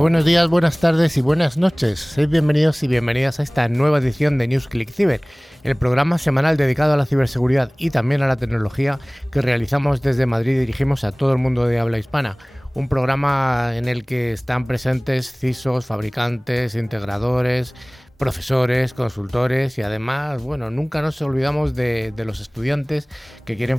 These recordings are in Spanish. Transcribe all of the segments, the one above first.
Buenos días, buenas tardes y buenas noches. Seid bienvenidos y bienvenidas a esta nueva edición de NewsClick Cyber, el programa semanal dedicado a la ciberseguridad y también a la tecnología que realizamos desde Madrid y dirigimos a todo el mundo de habla hispana. Un programa en el que están presentes CISOs, fabricantes, integradores, profesores, consultores y además, bueno, nunca nos olvidamos de, los estudiantes que quieren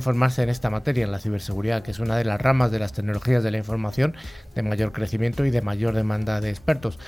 formarse en esta materia, en la ciberseguridad, que es una de las ramas de las tecnologías de la información de mayor crecimiento y de mayor demanda de expertos.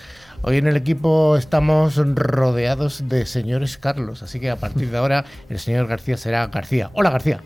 Hoy en el equipo estamos rodeados de señores Carlos, así que a partir de ahora el señor García será García. Hola García.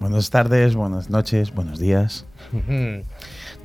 Buenas tardes, buenas noches, buenos días.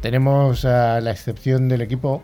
Tenemos a la excepción del equipo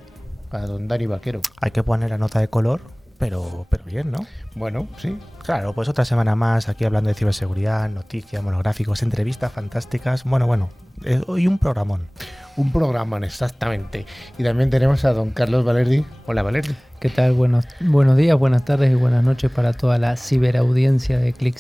a don Dani Vaquero. Hay que poner la nota de color pero, pero bien, ¿no? Bueno, sí. Claro, pues otra semana más aquí hablando de ciberseguridad, noticias, monográficos, entrevistas fantásticas. Bueno, bueno, eh, hoy un programón. Un programón, exactamente. Y también tenemos a don Carlos Valerdi. Hola, Valerdi. ¿Qué tal? Buenos, buenos días, buenas tardes y buenas noches para toda la ciberaudiencia de Click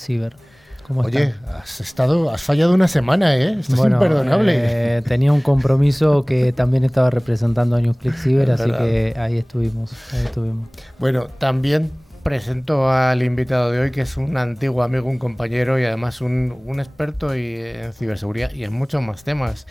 Oye, has estado, has fallado una semana, ¿eh? Esto es imperdonable. Eh, tenía un compromiso que también estaba representando a New Ciber, así que ahí estuvimos, ahí estuvimos. Bueno, también presento al invitado de hoy, que es un antiguo amigo, un compañero y además un, un experto en ciberseguridad y en muchos más temas.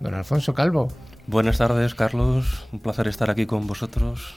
Don Alfonso Calvo. Buenas tardes, Carlos. Un placer estar aquí con vosotros.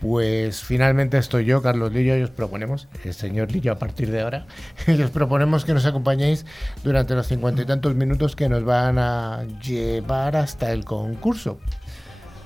Pues finalmente estoy yo, Carlos Lillo, y os proponemos, el señor Lillo a partir de ahora, y os proponemos que nos acompañéis durante los cincuenta y tantos minutos que nos van a llevar hasta el concurso.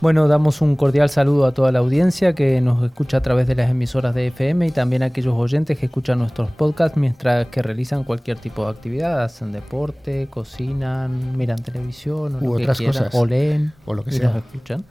Bueno, damos un cordial saludo a toda la audiencia que nos escucha a través de las emisoras de FM y también a aquellos oyentes que escuchan nuestros podcasts mientras que realizan cualquier tipo de actividad, hacen deporte, cocinan, miran televisión o lo otras que cosas. o leen o lo que sea. escuchan.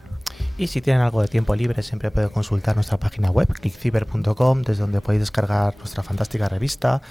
Y si tienen algo de tiempo libre, siempre pueden consultar nuestra página web, clickciber.com, desde donde podéis descargar nuestra fantástica revista,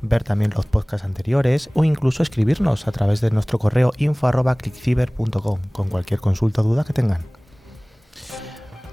ver también los podcasts anteriores o incluso escribirnos a través de nuestro correo info.clickciber.com con cualquier consulta o duda que tengan.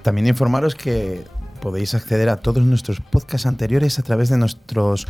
También informaros que podéis acceder a todos nuestros podcasts anteriores a través de nuestros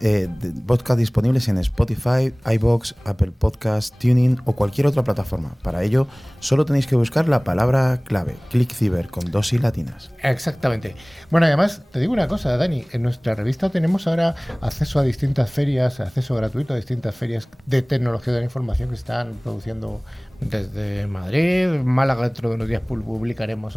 eh, podcast disponibles en Spotify, iBox, Apple Podcast, Tuning o cualquier otra plataforma. Para ello, solo tenéis que buscar la palabra clave, ClickCiber, con dos y latinas. Exactamente. Bueno, además, te digo una cosa, Dani, en nuestra revista tenemos ahora acceso a distintas ferias, acceso gratuito a distintas ferias de tecnología de la información que están produciendo desde Madrid, Málaga dentro de unos días publicaremos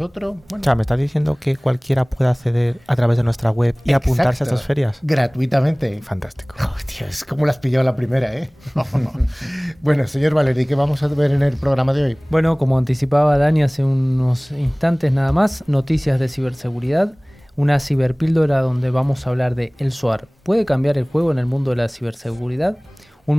otro. O sea, me estás diciendo que cualquiera puede acceder a través de nuestra web y apuntarse a estas ferias. Gratuitamente. Fantástico. Hostia, es como las pillado la primera, ¿eh? bueno, señor Valeri, ¿qué vamos a ver en el programa de hoy? Bueno, como anticipaba Dani hace unos instantes nada más, noticias de ciberseguridad. Una ciberpíldora donde vamos a hablar de el SOAR. ¿Puede cambiar el juego en el mundo de la ciberseguridad? Un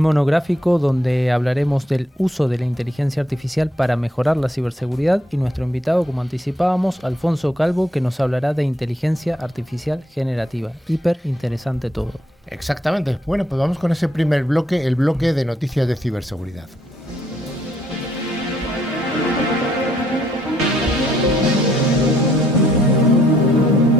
monográfico donde hablaremos del uso de la inteligencia artificial para mejorar la ciberseguridad y nuestro invitado, como anticipábamos, Alfonso Calvo, que nos hablará de inteligencia artificial generativa. Hiper interesante todo. Exactamente. Bueno, pues vamos con ese primer bloque, el bloque de noticias de ciberseguridad.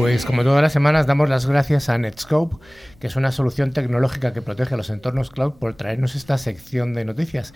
Pues como todas las semanas damos las gracias a Netscope, que es una solución tecnológica que protege a los entornos cloud por traernos esta sección de noticias,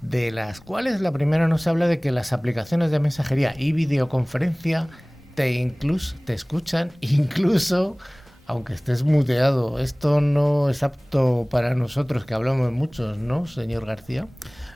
de las cuales la primera nos habla de que las aplicaciones de mensajería y videoconferencia te incluso te escuchan incluso aunque estés muteado. Esto no es apto para nosotros que hablamos muchos, ¿no, señor García?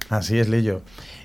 Así es, Lillo.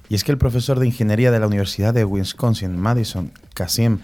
Y es que el profesor de ingeniería de la Universidad de Wisconsin, Madison, Kasim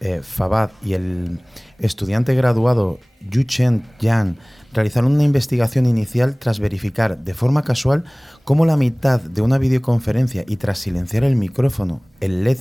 eh, Fabad y el estudiante graduado Yu Chen Yang realizaron una investigación inicial tras verificar de forma casual cómo la mitad de una videoconferencia y tras silenciar el micrófono, el LED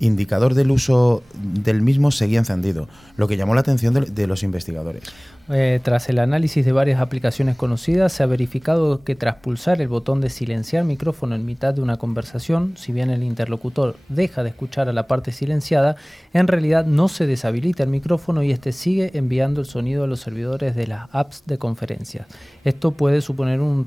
indicador del uso del mismo seguía encendido, lo que llamó la atención de, los investigadores. Eh, tras el análisis de varias aplicaciones conocidas, se ha verificado que tras pulsar el botón de silenciar micrófono en mitad de una conversación, si bien el interlocutor deja de escuchar a la parte silenciada, en realidad no se deshabilita el micrófono y este sigue enviando el sonido a los servidores de las apps de conferencias. Esto puede suponer un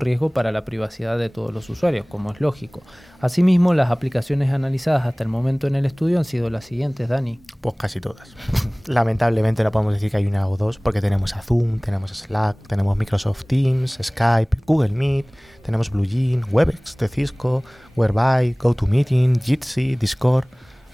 riesgo para la privacidad de todos los usuarios, como es lógico. Asimismo, las aplicaciones analizadas hasta el momento en el estudio han sido las siguientes, Dani. Pues casi todas. lamentablemente no podemos decir que hay una o dos porque tenemos a Zoom, tenemos a Slack, tenemos Microsoft Teams, Skype, Google Meet, tenemos BlueJean, Webex de Cisco, Whereby, GoToMeeting, Jitsi, Discord.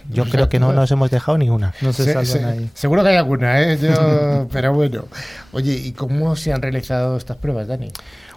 Yo creo que no nos hemos dejado ni una. No se, se- ahí. seguro que hay alguna, ¿eh? Yo- pero bueno. Oye, ¿y cómo se han realizado estas pruebas, Dani?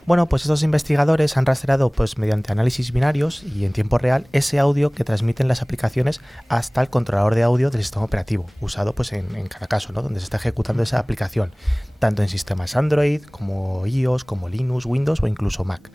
Bueno, pues estos investigadores han rastreado pues, mediante análisis binarios y en tiempo real ese audio que transmiten las aplicaciones hasta el controlador de audio del sistema operativo, usado pues, en, cada caso, ¿no? donde se está ejecutando esa aplicación, tanto en sistemas Android como iOS, como Linux, Windows o incluso Mac.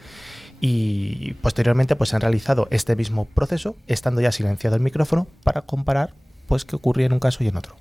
Y posteriormente pues, han realizado este mismo proceso, estando ya silenciado el micrófono, para comparar pues, qué ocurría en un caso y en otro.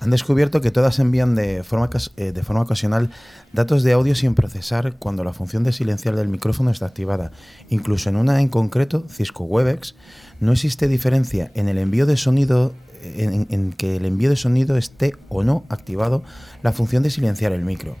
Han descubierto que todas envían de forma, eh, de forma ocasional datos de audio sin procesar cuando la función de silenciar del micrófono está activada. Incluso en una en concreto, Cisco Webex, no existe diferencia en el envío de sonido en- en que el envío de sonido esté o no activado la función de silenciar el micro,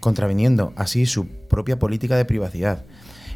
contraviniendo así su propia política de privacidad.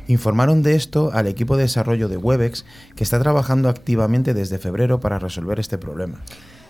Informaron de esto al equipo de desarrollo de Webex, que está trabajando activamente desde febrero para resolver este problema.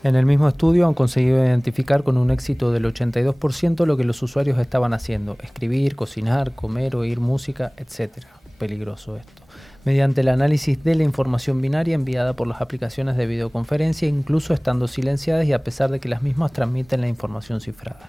En el mismo estudio han conseguido identificar con un éxito del 82% lo que los usuarios estaban haciendo, escribir, cocinar, comer, oír música, etc. Peligroso esto. Mediante el análisis de la información binaria enviada por las aplicaciones de videoconferencia, incluso estando silenciadas y a pesar de que las mismas transmiten la información cifrada.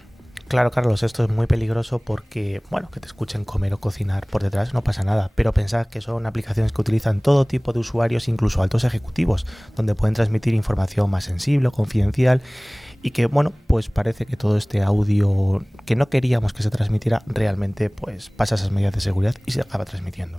Claro, Carlos, esto es muy peligroso porque, bueno, que te escuchen comer o cocinar por detrás no pasa nada, pero pensad que son aplicaciones que utilizan todo tipo de usuarios, incluso altos ejecutivos, donde pueden transmitir información más sensible o confidencial y que, bueno, pues parece que todo este audio que no queríamos que se transmitiera realmente, pues pasa esas medidas de seguridad y se acaba transmitiendo.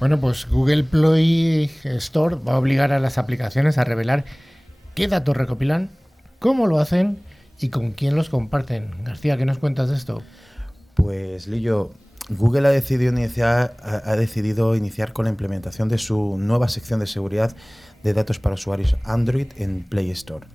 Bueno, pues Google Play Store va a obligar a las aplicaciones a revelar qué datos recopilan, cómo lo hacen y con quién los comparten. García, ¿qué nos cuentas de esto? Pues Lillo, Google ha decidido iniciar, con la implementación de su nueva sección de seguridad de datos para usuarios Android en Play Store.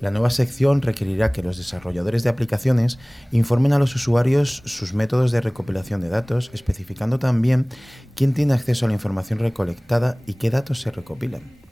La nueva sección requerirá que los desarrolladores de aplicaciones informen a los usuarios sus métodos de recopilación de datos, especificando también quién tiene acceso a la información recolectada y qué datos se recopilan.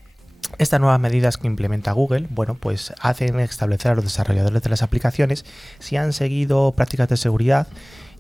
Estas nuevas medidas que implementa Google, bueno, pues hacen establecer a los desarrolladores de las aplicaciones si han seguido prácticas de seguridad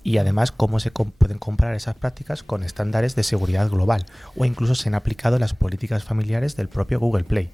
y además cómo se pueden comprar esas prácticas con estándares de seguridad global o incluso se han aplicado las políticas familiares del propio Google Play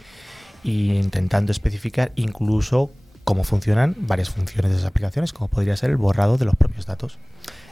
intentando especificar incluso cómo funcionan varias funciones de esas aplicaciones, como podría ser el borrado de los propios datos.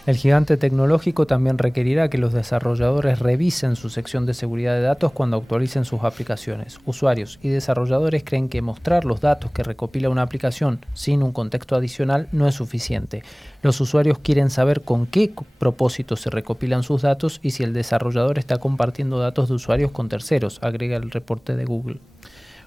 El gigante tecnológico también requerirá que los desarrolladores revisen su sección de seguridad de datos cuando actualicen sus aplicaciones. Usuarios y desarrolladores creen que mostrar los datos que recopila una aplicación sin un contexto adicional no es suficiente. Los usuarios quieren saber con qué propósito se recopilan sus datos y si el desarrollador está compartiendo datos de usuarios con terceros, agrega el reporte de Google.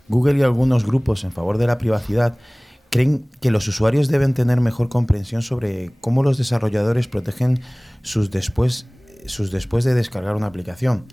Google y algunos grupos en favor de la privacidad creen que los usuarios deben tener mejor comprensión sobre cómo los desarrolladores protegen sus después, sus después de descargar una aplicación.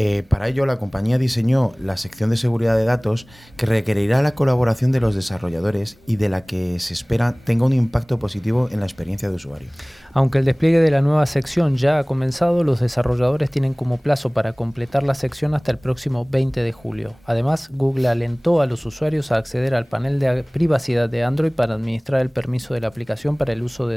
Eh, para ello, la compañía diseñó la sección de seguridad de datos que requerirá la colaboración de los desarrolladores y de la que se espera tenga un impacto positivo en la experiencia de usuario. Aunque el despliegue de la nueva sección ya ha comenzado, los desarrolladores tienen como plazo para completar la sección hasta el próximo 20 de julio. Además, Google alentó a los usuarios a acceder al panel de privacidad de Android para administrar el permiso de la aplicación para el uso de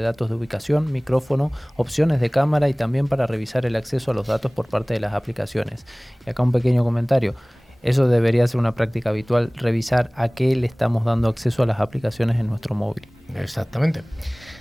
datos de ubicación, micrófono, opciones de cámara y también para revisar el acceso a los datos por parte de las aplicaciones. Y acá un pequeño comentario. Eso debería ser una práctica habitual, revisar a qué le estamos dando acceso a las aplicaciones en nuestro móvil. Exactamente.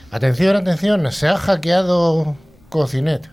Atención, atención, se ha hackeado Cocinet.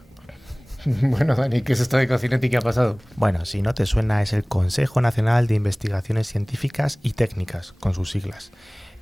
bueno, Dani, ¿qué es esto de Cocinet y qué ha pasado? Bueno, si no te suena, es el Consejo Nacional de Investigaciones Científicas y Técnicas, con sus siglas,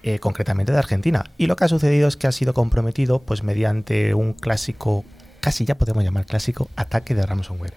eh, concretamente de Argentina. Y lo que ha sucedido es que ha sido comprometido pues mediante un clásico, casi ya podemos llamar clásico, ataque de ransomware.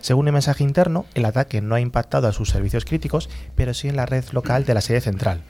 Según el mensaje interno, el ataque no ha impactado a sus servicios críticos, pero sí en la red local de la sede central.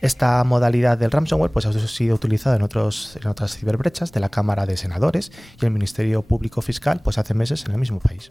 Esta modalidad del ransomware pues, ha sido utilizada en, otras ciberbrechas de la Cámara de Senadores y el Ministerio Público Fiscal pues, hace meses en el mismo país.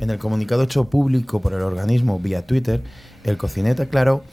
En el comunicado hecho público por el organismo vía Twitter, el Cocinet aclaró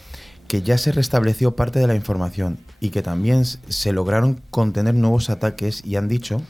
que ya se restableció parte de la información y que también se lograron contener nuevos ataques y han dicho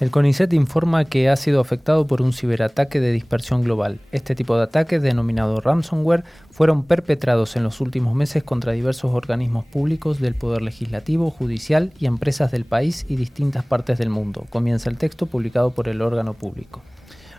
El CONICET informa que ha sido afectado por un ciberataque de dispersión global. Este tipo de ataques, denominado ransomware, fueron perpetrados en los últimos meses contra diversos organismos públicos del Poder Legislativo, Judicial y empresas del país y distintas partes del mundo. Comienza el texto publicado por el órgano público.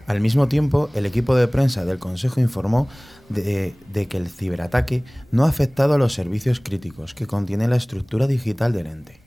Al mismo tiempo, el equipo de prensa del Consejo informó de, de, que el ciberataque no ha afectado a los servicios críticos que contiene la estructura digital del ente.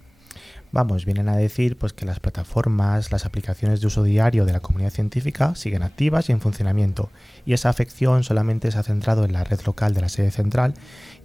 Vamos, vienen a decir pues que las plataformas, las aplicaciones de uso diario de la comunidad científica siguen activas y en funcionamiento, y esa afección solamente se ha centrado en la red local de la sede central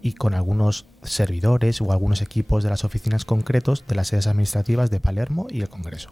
y con algunos servidores o algunos equipos de las oficinas concretos de las sedes administrativas de Palermo y el Congreso.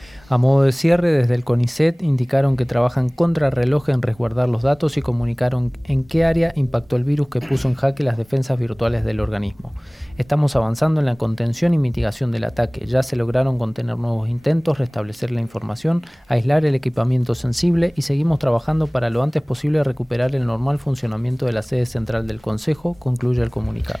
A modo de cierre, desde el CONICET indicaron que trabajan contra reloj en resguardar los datos y comunicaron en qué área impactó el virus que puso en jaque las defensas virtuales del organismo. Estamos avanzando en la contención y mitigación del ataque. Ya se lograron contener nuevos intentos, restablecer la información, aislar el equipamiento sensible y seguimos trabajando para lo antes posible recuperar el normal funcionamiento de la sede central del Consejo, concluye el comunicado.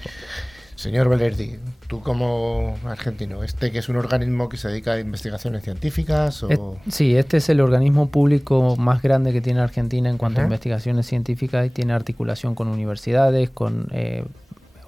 Señor Valerdi, tú como argentino, ¿este que es un organismo que se dedica a investigaciones científicas? O... sí, este es el organismo público más grande que tiene Argentina en cuanto uh -huh. a investigaciones científicas y tiene articulación con universidades, con eh,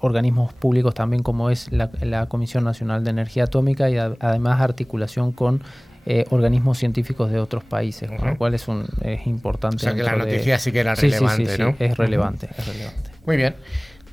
organismos públicos también como es la, la, Comisión Nacional de Energía Atómica y a, además articulación con eh, organismos científicos de otros países, uh -huh. con lo cual es, un, es importante. O sea que la noticia de... sí que era sí, relevante, sí, sí, ¿no? es relevante, uh -huh. es relevante. Muy bien.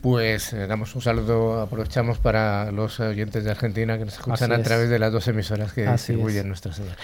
Pues eh, damos un saludo, aprovechamos para los oyentes de Argentina que nos escuchan Así a es. través de las dos emisoras que Así distribuyen es. nuestra ciudad.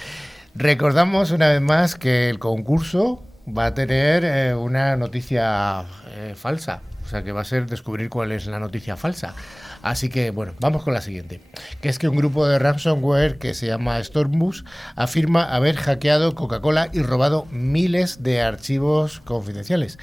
Recordamos una vez más que el concurso va a tener eh, una noticia eh, falsa, o sea que va a ser descubrir cuál es la noticia falsa. Así que bueno, vamos con la siguiente, que es que un grupo de ransomware que se llama Stormbus afirma haber hackeado Coca-Cola y robado miles de archivos confidenciales.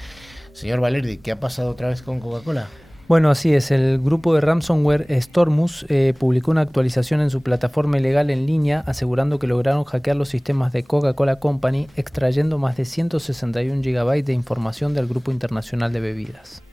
Señor Valerdi, ¿qué ha pasado otra vez con Coca-Cola? Bueno, así es. El grupo de ransomware Stormus eh, publicó una actualización en su plataforma ilegal en línea asegurando que lograron hackear los sistemas de Coca-Cola Company extrayendo más de 161 GB de información del grupo internacional de bebidas.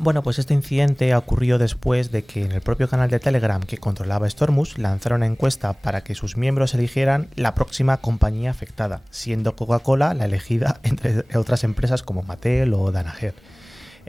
Bueno, pues este incidente ocurrió después de que en el propio canal de Telegram que controlaba Stormus lanzara una encuesta para que sus miembros eligieran la próxima compañía afectada, siendo Coca-Cola la elegida entre otras empresas como Mattel o Danaher.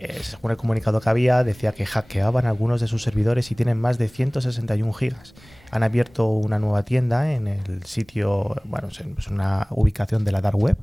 Eh, según el comunicado que había, decía que hackeaban algunos de sus servidores y tienen más de 161 gigas. Han abierto una nueva tienda en el sitio, bueno, es una ubicación de la dark web.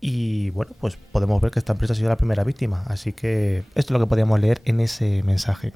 Y bueno, pues podemos ver que esta empresa ha sido la primera víctima. Así que esto es lo que podíamos leer en ese mensaje.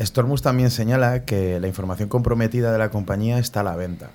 Stormus también señala que la información comprometida de la compañía está a la venta,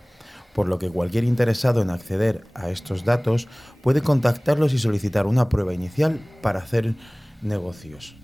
por lo que cualquier interesado en acceder a estos datos puede contactarlos y solicitar una prueba inicial para hacer negocios.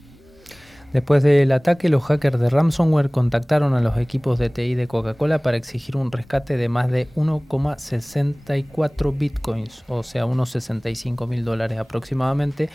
Después del ataque, los hackers de ransomware contactaron a los equipos de TI de Coca-Cola para exigir un rescate de más de 1,64 bitcoins, o sea, unos 65 mil dólares aproximadamente.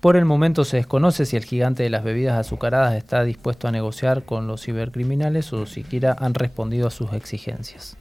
Por el momento se desconoce si el gigante de las bebidas azucaradas está dispuesto a negociar con los cibercriminales o siquiera han respondido a sus exigencias.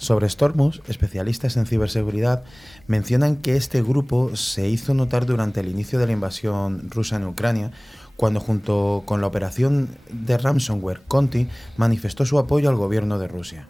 Sobre Stormus, especialistas en ciberseguridad mencionan que este grupo se hizo notar durante el inicio de la invasión rusa en Ucrania, cuando junto con la operación de ransomware Conti manifestó su apoyo al gobierno de Rusia.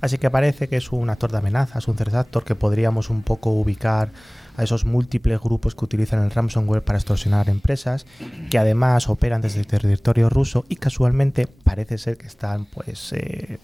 Así que parece que es un actor de amenazas, un threat actor que podríamos un poco ubicar a esos múltiples grupos que utilizan el ransomware para extorsionar empresas, que además operan desde el territorio ruso y casualmente parece ser que están pues eh,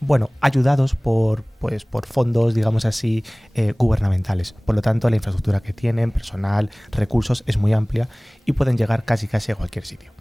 bueno, ayudados por, pues, por fondos, digamos así, eh, gubernamentales. Por lo tanto, la infraestructura que tienen, personal, recursos, es muy amplia y pueden llegar casi casi a cualquier sitio.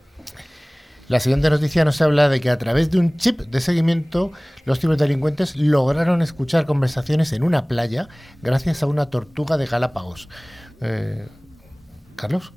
La siguiente noticia nos habla de que a través de un chip de seguimiento los ciberdelincuentes lograron escuchar conversaciones en una playa gracias a una tortuga de Galápagos. Eh, Carlos,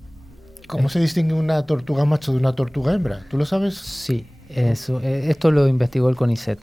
¿cómo eh. se distingue una tortuga macho de una tortuga hembra? ¿Tú lo sabes? Sí, eso, esto lo investigó el CONICET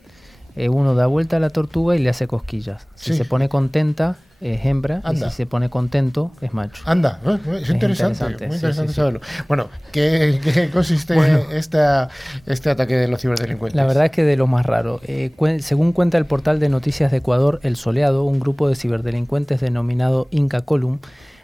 eh, uno da vuelta a la tortuga y le hace cosquillas. Si Sí. se pone contenta, es hembra, Anda. y si se pone contento, es macho. Anda, eh, es, Es interesante, interesante, muy interesante sí, sí. saberlo. Bueno, ¿qué, qué consiste Bueno. esta, este ataque de los ciberdelincuentes? La verdad es que de lo más raro. Eh, cuen- según cuenta el portal de noticias de Ecuador, El Soleado, un grupo de ciberdelincuentes denominado Inca Column,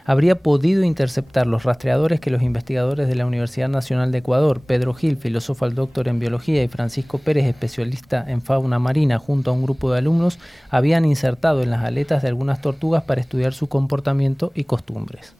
habría podido interceptar los rastreadores que los investigadores de la Universidad Nacional de Ecuador, Pedro Gil, filósofo al doctor en biología, y Francisco Pérez, especialista en fauna marina, junto a un grupo de alumnos, habían insertado en las aletas de algunas tortugas para estudiar su comportamiento y costumbres.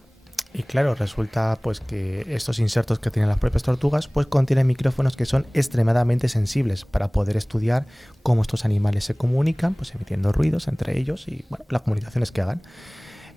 Y claro, resulta pues que estos insertos que tienen las propias tortugas pues contienen micrófonos que son extremadamente sensibles para poder estudiar cómo estos animales se comunican, pues emitiendo ruidos entre ellos y las comunicaciones que hagan.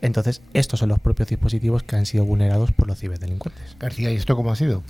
Entonces, estos son los propios dispositivos que han sido vulnerados por los ciberdelincuentes. García, ¿y esto cómo ha sido?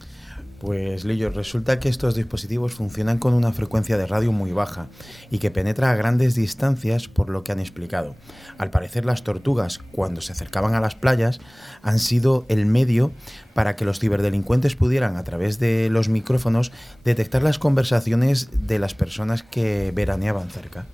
Pues Lillo, resulta que estos dispositivos funcionan con una frecuencia de radio muy baja y que penetra a grandes distancias por lo que han explicado. Al parecer las tortugas, cuando se acercaban a las playas, han sido el medio para que los ciberdelincuentes pudieran, a través de los micrófonos, detectar las conversaciones de las personas que veraneaban cerca.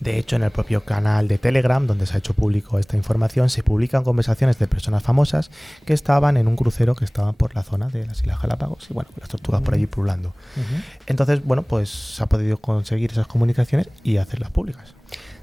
De hecho, en el propio canal de Telegram, donde se ha hecho público esta información, se publican conversaciones de personas famosas que estaban en un crucero que estaban por la zona de las Islas Galápagos y bueno, las tortugas por allí pululando. Entonces, bueno, pues se ha podido conseguir esas comunicaciones y hacerlas públicas.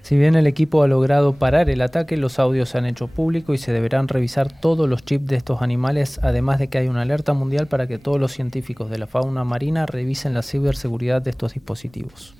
Si bien el equipo ha logrado parar el ataque, los audios se han hecho públicos y se deberán revisar todos los chips de estos animales, además de que hay una alerta mundial para que todos los científicos de la fauna marina revisen la ciberseguridad de estos dispositivos.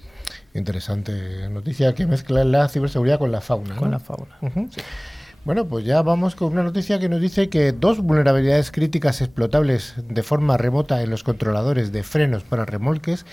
Interesante noticia que mezcla la ciberseguridad con la fauna. Con ¿no? la fauna. Bueno, pues ya vamos con una noticia que nos dice que dos vulnerabilidades críticas explotables de forma remota en los controladores de frenos para remolques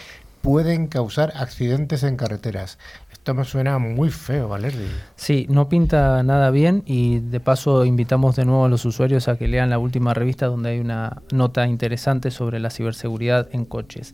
pueden causar accidentes en carreteras. Esto me suena muy feo, Valerdi. Sí, no pinta nada bien y de paso invitamos de nuevo a los usuarios a que lean la última revista donde hay una nota interesante sobre la ciberseguridad en coches.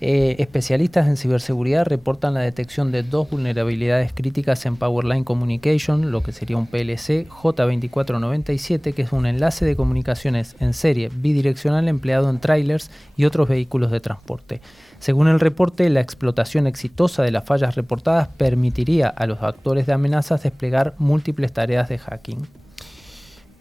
Eh, especialistas en ciberseguridad reportan la detección de dos vulnerabilidades críticas en Powerline Communication, lo que sería un PLC J2497, que es un enlace de comunicaciones en serie bidireccional empleado en trailers y otros vehículos de transporte. Según el reporte, la explotación exitosa de las fallas reportadas permitiría a los actores de amenazas desplegar múltiples tareas de hacking.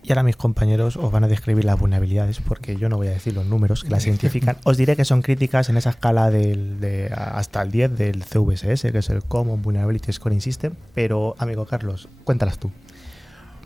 Y ahora mis compañeros os van a describir las vulnerabilidades porque yo no voy a decir los números que las identifican. Os diré que son críticas en esa escala del, de hasta el 10 del CVSS, que es el Common Vulnerability Scoring System. Pero, amigo Carlos, cuéntalas tú.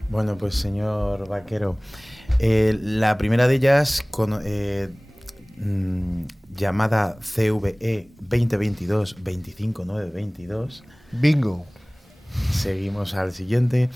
Bueno, pues señor Vaquero, eh, la primera de ellas, con, eh, mm, llamada E CVE 2022-25922, Bingo. seguimos al siguiente,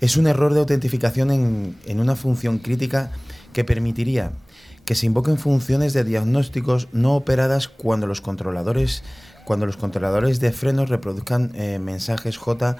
es un error de autentificación en, en una función crítica que permitiría que se invoquen funciones de diagnósticos no operadas cuando los controladores, cuando los controladores de frenos reproduzcan eh, mensajes J,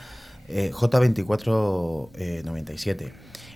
eh, J2497.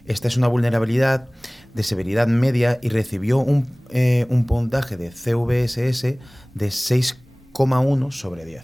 Esta es una vulnerabilidad de severidad media y recibió un, eh, un puntaje de CVSS de 6,1 sobre 10.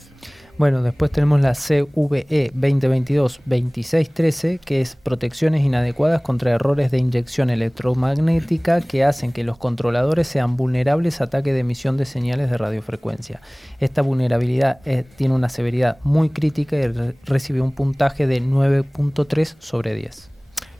Bueno, después tenemos la E CVE 2022-2613, que es protecciones inadecuadas contra errores de inyección electromagnética que hacen que los controladores sean vulnerables a ataques de emisión de señales de radiofrecuencia. Esta vulnerabilidad eh, tiene una severidad muy crítica y re- recibió un puntaje de 9.3 sobre 10.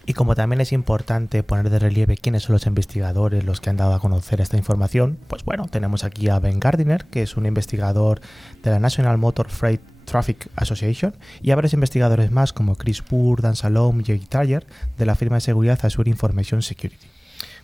Y como también es importante poner de relieve quiénes son los investigadores, los que han dado a conocer esta información, pues bueno, tenemos aquí a Ben Gardiner, que es un investigador de la National Motor Freight Traffic Association, y a varios investigadores más como Chris Poor, Dan Salom y Taller, de la firma de seguridad Azure Information Security.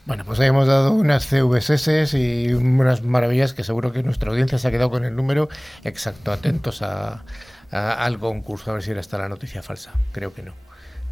Bueno, pues ahí hemos dado unas CVSS y unas maravillas que seguro que nuestra audiencia se ha quedado con el número exacto. Atentos a, a- al concurso, a ver si era esta la noticia falsa. Creo que no.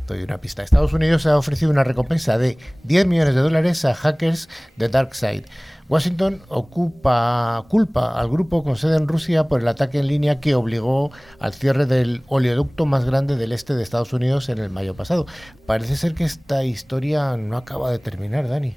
Doy una pista. Estados Unidos ha ofrecido una recompensa de 10 millones de dólares a hackers de DarkSide. Washington ocupa, culpa al grupo con sede en Rusia por el ataque en línea que obligó al cierre del oleoducto más grande del este de Estados Unidos en el mayo pasado. Parece ser que esta historia no acaba de terminar, Dani.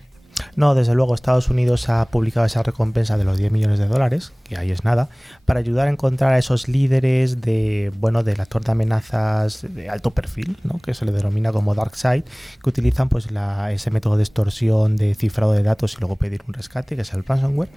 No, desde luego Estados Unidos ha publicado esa recompensa de los 10 millones de dólares, que ahí es nada, para ayudar a encontrar a esos líderes de, bueno, del actor de amenazas de alto perfil, ¿no? que se le denomina como dark side, que utilizan pues la, ese método de extorsión, de cifrado de datos y luego pedir un rescate, que es el ransomware.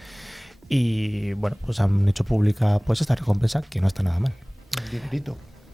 Y bueno, pues han hecho pública pues esta recompensa, que no está nada mal.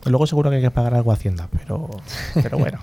Luego seguro que hay que pagar algo a Hacienda, pero, pero bueno.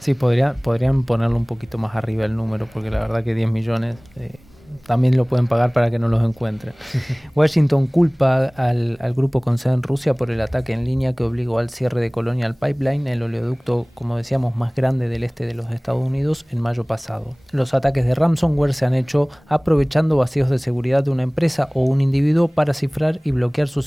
Sí, podría, podrían ponerlo un poquito más arriba el número, porque la verdad que 10 millones eh, también lo pueden pagar para que no los encuentren. Washington culpa al, grupo con sede en Rusia por el ataque en línea que obligó al cierre de Colonial Pipeline, el oleoducto, como decíamos, más grande del este de los Estados Unidos, en mayo pasado. Los ataques de ransomware se han hecho aprovechando vacíos de seguridad de una empresa o un individuo para cifrar y bloquear sus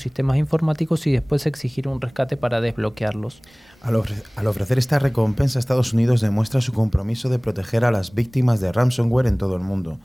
sistemas informáticos y después exigir un rescate para desbloquearlos. Al, al ofrecer esta recompensa, Estados Unidos demuestra su compromiso de proteger a las víctimas de ransomware en todo el mundo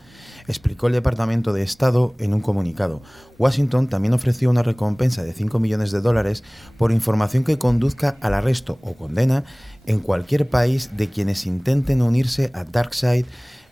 explicó el Departamento de Estado en un comunicado. Washington también ofreció una recompensa de 5 millones de dólares por información que conduzca al arresto o condena en cualquier país de quienes intenten unirse a DarkSide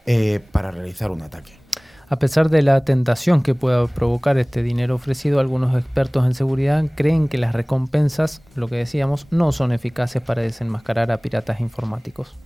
eh, para realizar un ataque. A pesar de la tentación que pueda provocar este dinero ofrecido, algunos expertos en seguridad creen que las recompensas, lo que decíamos, no son eficaces para desenmascarar a piratas informáticos.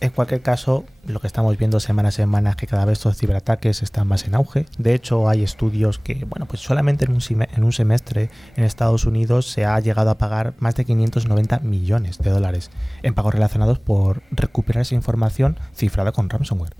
En cualquier caso, lo que estamos viendo semana a semana es que cada vez estos ciberataques están más en auge. De hecho, hay estudios que, bueno, pues solamente en un, en un semestre en Estados Unidos se ha llegado a pagar más de 590 millones de dólares en pagos relacionados por recuperar esa información cifrada con ransomware.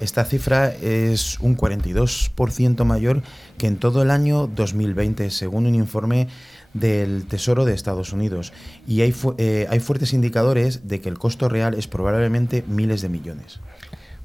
Esta cifra es un 42% mayor que en todo el año 2020, según un informe del Tesoro de Estados Unidos. Y hay, eh, hay fuertes indicadores de que el costo real es probablemente miles de millones.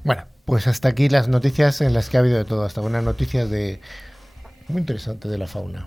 Bueno, pues hasta aquí las noticias en las que ha habido de todo, hasta buenas noticias de muy interesante de la fauna.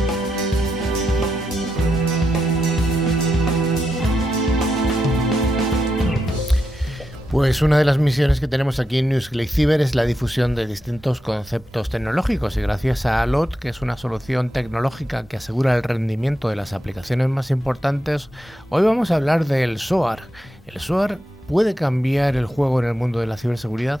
Pues una de las misiones que tenemos aquí en NewsClick es la difusión de distintos conceptos tecnológicos y gracias a ALOT, que es una solución tecnológica que asegura el rendimiento de las aplicaciones más importantes, hoy vamos a hablar del SOAR. ¿El SOAR puede cambiar el juego en el mundo de la ciberseguridad?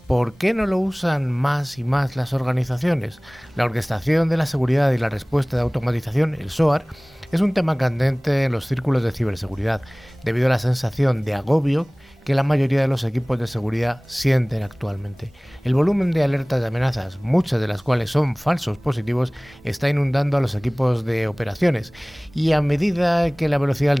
¿Por qué no lo usan más y más las organizaciones? La orquestación de la seguridad y la respuesta de automatización, el SOAR, es un tema candente en los círculos de ciberseguridad, debido a la sensación de agobio que la mayoría de los equipos de seguridad sienten actualmente. El volumen de alertas de amenazas, muchas de las cuales son falsos positivos, está inundando a los equipos de operaciones y a medida que la velocidad del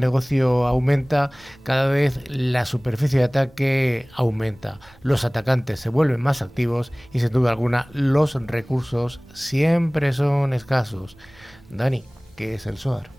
negocio aumenta, cada vez la superficie de ataque aumenta, los atacantes se vuelven más activos y sin duda alguna los recursos siempre son escasos. Dani, ¿qué es el SOAR?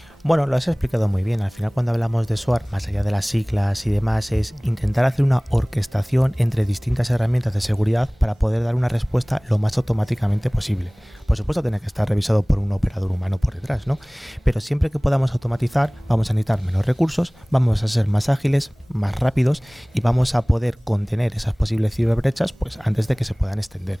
Bueno, lo has explicado muy bien. Al final cuando hablamos de SOAR, más allá de las siglas y demás, es intentar hacer una orquestación entre distintas herramientas de seguridad para poder dar una respuesta lo más automáticamente posible. Por supuesto tiene que estar revisado por un operador humano por detrás, ¿no? Pero siempre que podamos automatizar, vamos a necesitar menos recursos, vamos a ser más ágiles, más rápidos y vamos a poder contener esas posibles ciberbrechas pues antes de que se puedan extender.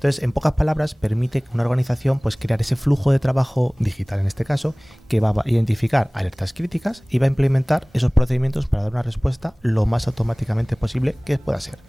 Entonces, en pocas palabras, permite una organización pues, crear ese flujo de trabajo digital, en este caso, que va a identificar alertas críticas y va a implementar esos procedimientos para dar una respuesta lo más automáticamente posible que pueda ser.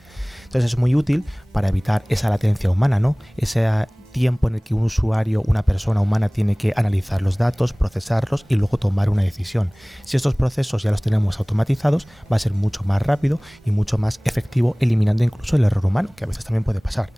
Entonces es muy útil para evitar esa latencia humana, ¿no? Ese tiempo en el que un usuario, una persona humana tiene que analizar los datos, procesarlos y luego tomar una decisión. Si estos procesos ya los tenemos automatizados, va a ser mucho más rápido y mucho más efectivo, eliminando incluso el error humano, que a veces también puede pasar.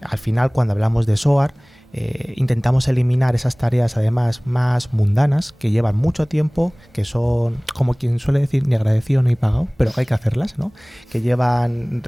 Al final, cuando hablamos de SOAR, eh, intentamos eliminar esas tareas además más mundanas que llevan mucho tiempo, que son, como quien suele decir, ni agradecido ni pagado, pero que hay que hacerlas, ¿no? Que llevan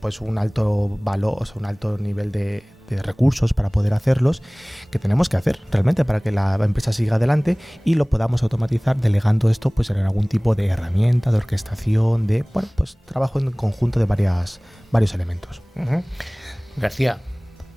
pues un alto valor, o un alto nivel de, recursos para poder hacerlos, que tenemos que hacer realmente para que la empresa siga adelante y lo podamos automatizar delegando esto pues en algún tipo de herramienta, de orquestación, de bueno, pues trabajo en conjunto de varias, varios elementos. García,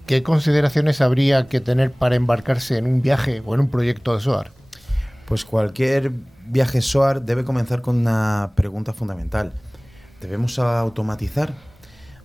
¿qué consideraciones habría que tener para embarcarse en un viaje o en un proyecto de SOAR? Pues cualquier viaje SOAR debe comenzar con una pregunta fundamental. ¿Debemos automatizar?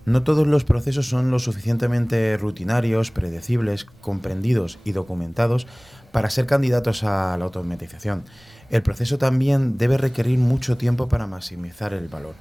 No todos los procesos son lo suficientemente rutinarios, predecibles, comprendidos y documentados para ser candidatos a la automatización. El proceso también debe requerir mucho tiempo para maximizar el valor.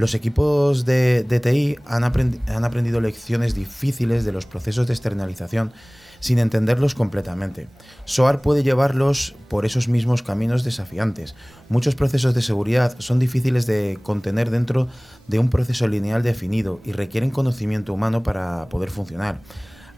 Los equipos de, TI han, han aprendido lecciones difíciles de los procesos de externalización sin entenderlos completamente. SOAR puede llevarlos por esos mismos caminos desafiantes. Muchos procesos de seguridad son difíciles de contener dentro de un proceso lineal definido y requieren conocimiento humano para poder funcionar.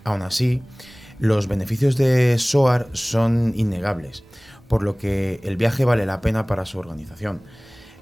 Aún así, los beneficios de SOAR son innegables, por lo que el viaje vale la pena para su organización.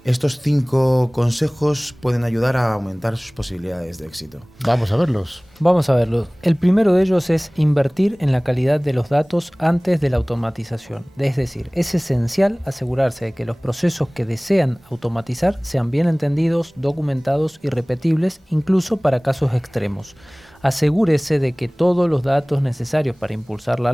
Estos cinco consejos pueden ayudar a aumentar sus posibilidades de éxito. Vamos a verlos. Vamos a verlos. El primero de ellos es invertir en la calidad de los datos antes de la automatización. Es decir, es esencial asegurarse de que los procesos que desean automatizar sean bien entendidos, documentados y repetibles, incluso para casos extremos. Asegúrese de que todos los datos necesarios para impulsar la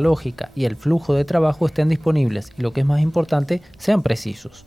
lógica y el flujo de trabajo estén disponibles y lo que es más importante, sean precisos.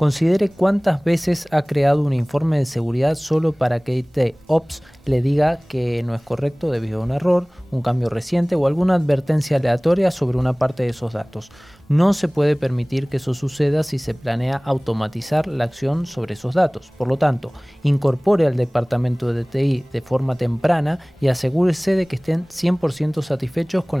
Considere cuántas veces ha creado un informe de seguridad solo para que IT Ops le diga que no es correcto debido a un error, un cambio reciente o alguna advertencia aleatoria sobre una parte de esos datos. No se puede permitir que eso suceda si se planea automatizar la acción sobre esos datos. Por lo tanto, incorpore al departamento de TI de forma temprana y asegúrese de que estén 100% satisfechos con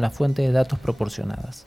la fuente de datos proporcionadas.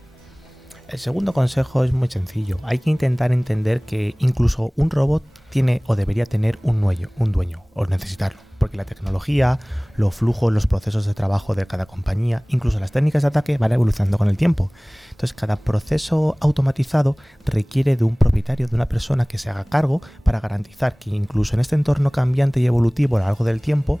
El segundo consejo es muy sencillo. Hay que intentar entender que incluso un robot tiene o debería tener un dueño, un dueño o necesitarlo. Porque la tecnología, los flujos, los procesos de trabajo de cada compañía, incluso las técnicas de ataque van evolucionando con el tiempo. Entonces cada proceso automatizado requiere de un propietario, de una persona que se haga cargo para garantizar que incluso en este entorno cambiante y evolutivo a lo largo del tiempo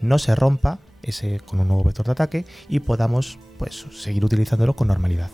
no se rompa ese con un nuevo vector de ataque y podamos pues seguir utilizándolo con normalidad.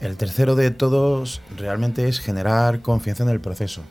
El tercero de todos realmente es generar confianza en el proceso.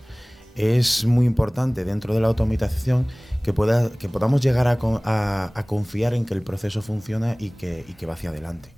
Es muy importante dentro de la automatización que, pueda, que podamos llegar a, confiar en que el proceso funciona y que, y que va hacia adelante.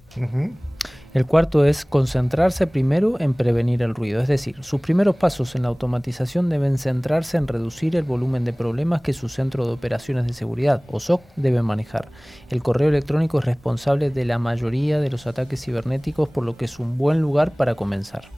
El cuarto es concentrarse primero en prevenir el ruido, es decir, sus primeros pasos en la automatización deben centrarse en reducir el volumen de problemas que su centro de operaciones de seguridad o SOC debe manejar. El correo electrónico es responsable de la mayoría de los ataques cibernéticos, por lo que es un buen lugar para comenzar.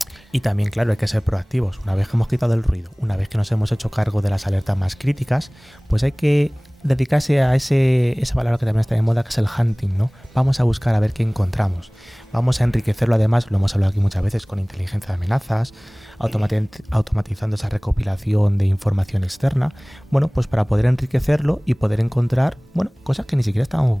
Y también, claro, hay que ser proactivos. Una vez que hemos quitado el ruido, una vez que nos hemos hecho cargo de las alertas más críticas, pues hay que dedicarse a ese, esa palabra que también está de moda, que es el hunting, ¿no? Vamos a buscar a ver qué encontramos. Vamos a enriquecerlo además, lo hemos hablado aquí muchas veces, con inteligencia de amenazas, automatizando esa recopilación de información externa, bueno, pues para poder enriquecerlo y poder encontrar, bueno, cosas que ni siquiera estábamos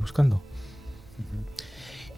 buscando.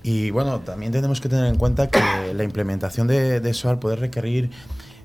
Y bueno, también tenemos que tener en cuenta que la implementación de, de SOAR puede requerir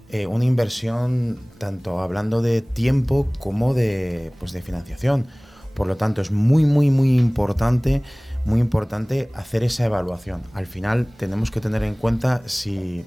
eh, una inversión tanto hablando de tiempo como de, pues, de financiación. Por lo tanto, es muy, muy, muy importante, muy importante hacer esa evaluación. Al final tenemos que tener en cuenta si,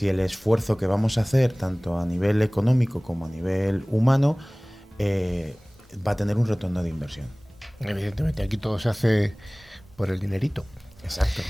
el esfuerzo que vamos a hacer, tanto a nivel económico como a nivel humano, eh, va a tener un retorno de inversión. Evidentemente, aquí todo se hace por el dinerito. Exacto.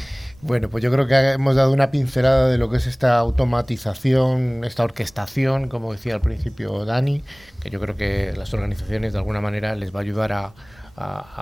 Bueno, pues yo creo que hemos dado una pincelada de lo que es esta automatización, esta orquestación, como decía al principio Dani, que yo creo que las organizaciones de alguna manera les va a ayudar a,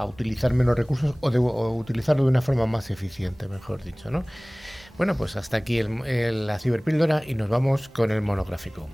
utilizar menos recursos o, de, utilizarlo de una forma más eficiente, mejor dicho, ¿no? Bueno, pues hasta aquí la ciberpíldora y nos vamos con el monográfico.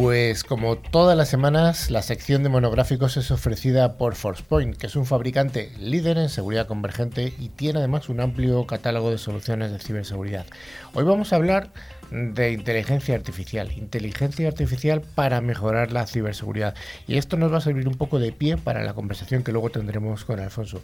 Pues como todas las semanas, la sección de monográficos es ofrecida por ForcePoint, que es un fabricante líder en seguridad convergente y tiene además un amplio catálogo de soluciones de ciberseguridad. Hoy vamos a hablar de inteligencia artificial, inteligencia artificial para mejorar la ciberseguridad. Y esto nos va a servir un poco de pie para la conversación que luego tendremos con Alfonso.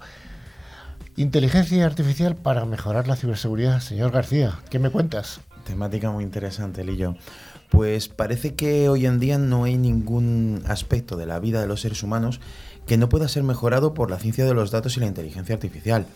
Inteligencia artificial para mejorar la ciberseguridad. Señor García, ¿qué me cuentas? Temática muy interesante, Lillo. Pues parece que hoy en día no hay ningún aspecto de la vida de los seres humanos que no pueda ser mejorado por la ciencia de los datos y la inteligencia artificial.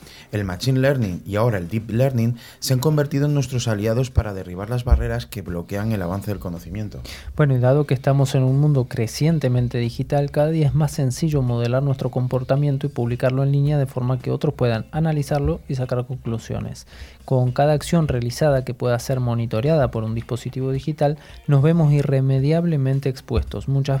El Machine Learning y ahora el Deep Learning se han convertido en nuestros aliados para derribar las barreras que bloquean el avance del conocimiento. Bueno, y dado que estamos en un mundo crecientemente digital, cada día es más sencillo modelar nuestro comportamiento y publicarlo en línea de forma que otros puedan analizarlo y sacar conclusiones. Con cada acción realizada que pueda ser monitoreada por un dispositivo digital, nos vemos irremediablemente expuestos, muchas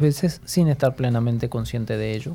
veces sin estar plenamente consciente de ello.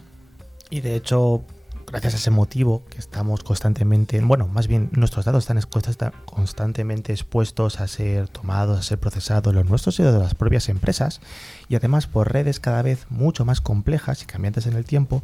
Y de hecho, gracias a ese motivo que estamos constantemente, bueno, más bien nuestros datos están constantemente expuestos a ser tomados, a ser procesados, los nuestros y los de las propias empresas, y además por redes cada vez mucho más complejas y cambiantes en el tiempo,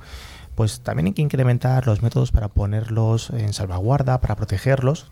pues también hay que incrementar los métodos para ponerlos en salvaguarda, para protegerlos,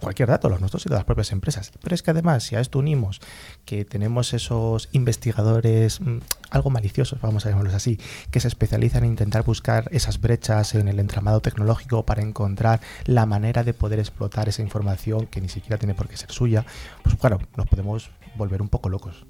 cualquier dato, los nuestros y de las propias empresas. Pero es que además, si a esto unimos que tenemos esos investigadores mm, algo maliciosos, vamos a llamarlos así, que se especializan en intentar buscar esas brechas en el entramado tecnológico para encontrar la manera de poder explotar esa información que ni siquiera tiene por qué ser suya, pues claro, nos podemos volver un poco locos.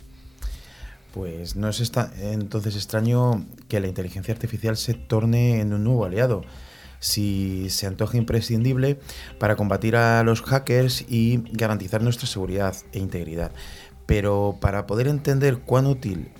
Pues no es entonces extraño que la inteligencia artificial se torne en un nuevo aliado, si se antoja imprescindible para combatir a los hackers y garantizar nuestra seguridad e integridad. Pero para poder entender cuán útil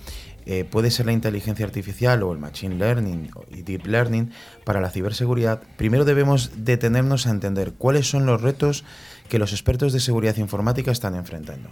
eh, puede ser la inteligencia artificial o el machine learning y deep learning para la ciberseguridad, primero debemos detenernos a entender cuáles son los retos que los expertos de seguridad informática están enfrentando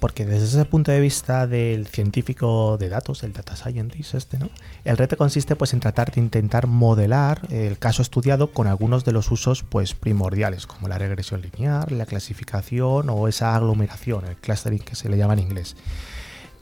porque desde ese punto de vista del científico de datos, el data scientist este, ¿no? El reto consiste pues en tratar de intentar modelar el caso estudiado con algunos de los usos pues primordiales, como la regresión lineal, la clasificación o esa aglomeración, el clustering que se le llama en inglés.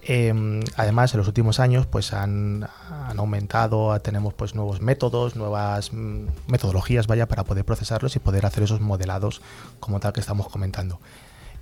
Em, además, en los últimos años, pues han, han, aumentado, tenemos pues nuevos métodos, nuevas mm, metodologías, vaya, para poder procesarlos y poder hacer esos modelados como tal que estamos comentando.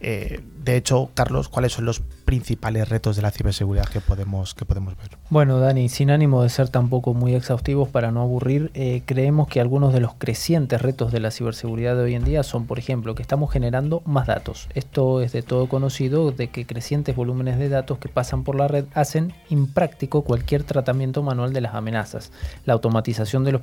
Eh, de hecho, Carlos, ¿cuáles son los principales retos de la ciberseguridad que podemos, que podemos ver? Bueno, Dani, sin ánimo de ser tampoco muy exhaustivos para no aburrir, eh, creemos que algunos de los crecientes retos de la ciberseguridad de hoy en día son, por ejemplo, que estamos generando más datos. Esto es de todo conocido, de que crecientes volúmenes de datos que pasan por la red hacen impráctico cualquier tratamiento manual de las amenazas. La automatización de los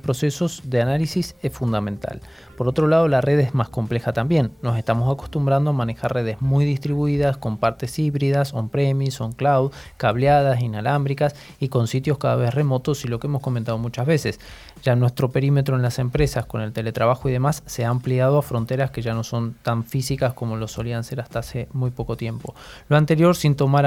procesos de análisis es fundamental. Por otro lado, la red es más compleja también. Nos estamos acostumbrando a manejar redes muy distribuidas con partes híbridas, on-premise, on-cloud, cableadas, inalámbricas y con sitios cada vez remotos y lo que hemos comentado muchas veces. Ya nuestro perímetro en las empresas con el teletrabajo y demás se ha ampliado a fronteras que ya no son tan físicas como lo solían ser hasta hace muy poco tiempo. Lo anterior sin tomar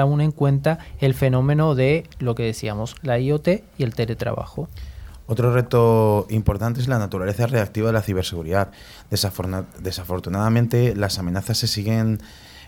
aún en cuenta el fenómeno de lo que decíamos, la IoT y el teletrabajo. Otro reto importante es la naturaleza reactiva de la ciberseguridad. desafortunadamente, las amenazas se siguen,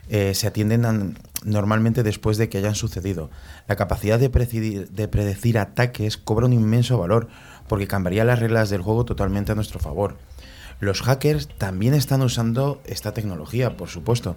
eh, se atienden normalmente después de que hayan sucedido. La capacidad de, de predecir ataques cobra un inmenso valor porque cambiaría las reglas del juego totalmente a nuestro favor. Los hackers también están usando esta tecnología, por supuesto,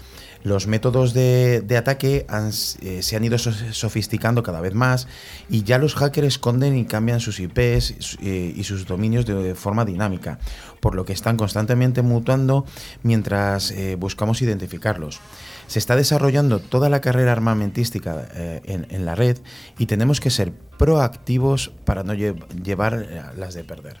los métodos de, ataque eh, se han ido sofisticando cada vez más y ya los hackers esconden y cambian sus IPs eh, y sus dominios de forma dinámica, por lo que están constantemente mutuando mientras eh, buscamos identificarlos. Se está desarrollando toda la carrera armamentística en, en, la red y tenemos que ser proactivos para no llevar las de perder.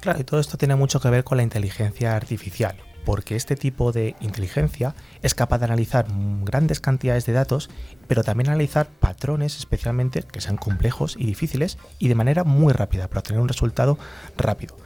Claro, y todo esto tiene mucho que ver con la inteligencia artificial porque este tipo de inteligencia es capaz de analizar grandes cantidades de datos, pero también analizar patrones especialmente que sean complejos y difíciles y de manera muy rápida para obtener un resultado rápido.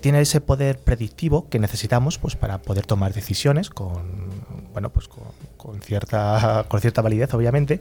Tiene ese poder predictivo que necesitamos pues, para poder tomar decisiones con, bueno, pues con, cierta, con cierta validez, obviamente.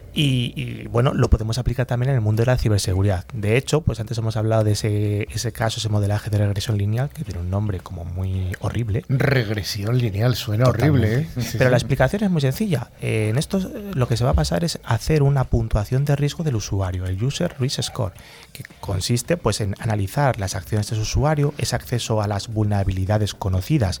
Y, bueno, lo podemos aplicar también en el mundo de la ciberseguridad. De hecho, pues antes hemos hablado de ese, ese caso, ese modelaje de regresión lineal, que tiene un nombre como muy horrible. Regresión lineal, suena horrible, ¿eh? Pero la explicación es muy sencilla. en esto lo que se va a pasar es hacer una puntuación de riesgo del usuario, el User Risk Score, que consiste pues en analizar las acciones de su usuario, ese acceso a las vulnerabilidades conocidas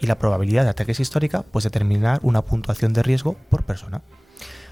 y la probabilidad de ataques histórica, pues determinar una puntuación de riesgo por persona.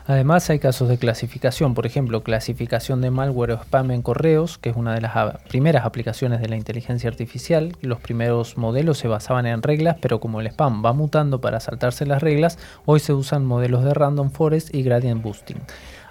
Además hay casos de clasificación, por ejemplo, clasificación de malware o spam en correos, que es una de las primeras aplicaciones de la inteligencia artificial. Los primeros modelos se basaban en reglas, pero como el spam va mutando para saltarse las reglas, hoy se usan modelos de random forest y gradient boosting.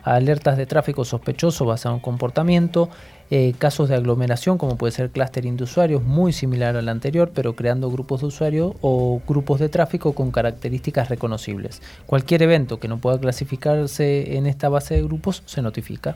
Alertas de tráfico sospechoso basado en comportamiento, eh, casos de aglomeración como puede ser clustering de usuarios muy similar al anterior pero creando grupos de usuarios o grupos de tráfico con características reconocibles. Cualquier evento que no pueda clasificarse en esta base de grupos se notifica.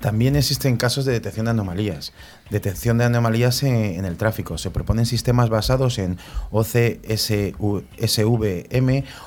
También existen casos de detección de anomalías. Detección de anomalías en, el tráfico. Se proponen sistemas basados en OCSVM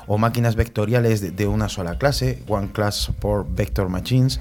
o máquinas vectoriales de, una sola clase, One Class Support Vector Machines,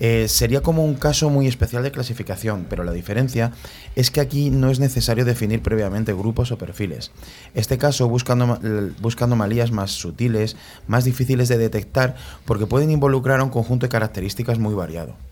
eh, sería como un caso muy especial de clasificación, pero la diferencia es que aquí no es necesario definir previamente grupos o perfiles. Este caso buscando, buscando malías más sutiles, más difíciles de detectar, porque pueden involucrar a un conjunto de características muy variado.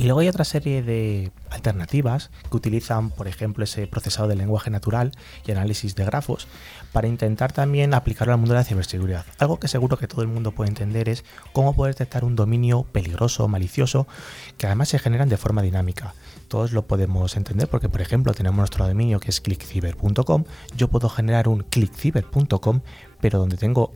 Y luego hay otra serie de alternativas que utilizan, por ejemplo, ese procesado de lenguaje natural y análisis de grafos para intentar también aplicarlo al mundo de la ciberseguridad. Algo que seguro que todo el mundo puede entender es cómo poder detectar un dominio peligroso, malicioso, que además se generan de forma dinámica. Todos lo podemos entender porque, por ejemplo, tenemos nuestro dominio que es clickciber.com. Yo puedo generar un clickciber.com, pero donde tengo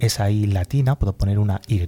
esa i latina puedo poner una y.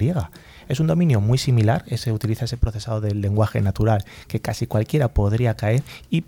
Es un dominio muy similar, ese utiliza ese procesado del lenguaje natural que casi cualquiera podría caer y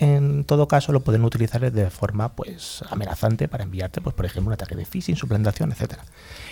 en todo caso lo pueden utilizar de forma pues amenazante para enviarte pues por ejemplo un ataque de phishing, suplantación, etcétera.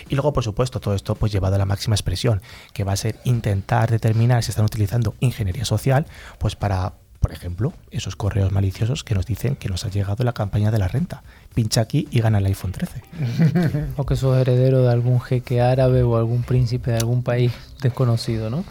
Y luego por supuesto todo esto pues llevado a la máxima expresión, que va a ser intentar determinar si están utilizando ingeniería social pues para por ejemplo, esos correos maliciosos que nos dicen que nos ha llegado la campaña de la renta. Pincha aquí y gana el iPhone 13. o que sos heredero de algún jeque árabe o algún príncipe de algún país desconocido, ¿no?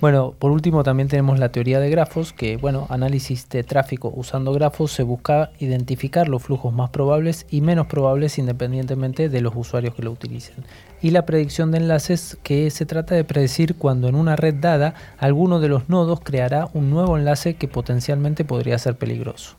Bueno, por último también tenemos la teoría de grafos, que, bueno, análisis de tráfico usando grafos se busca identificar los flujos más probables y menos probables independientemente de los usuarios que lo utilicen y la predicción de enlaces que se trata de predecir cuando en una red dada alguno de los nodos creará un nuevo enlace que potencialmente podría ser peligroso.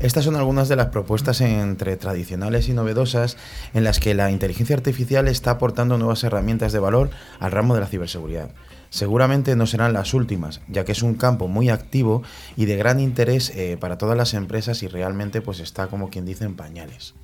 Estas son algunas de las propuestas entre tradicionales y novedosas en las que la inteligencia artificial está aportando nuevas herramientas de valor al ramo de la ciberseguridad. Seguramente no serán las últimas, ya que es un campo muy activo y de gran interés eh, para todas las empresas y realmente pues está como quien dice en pañales.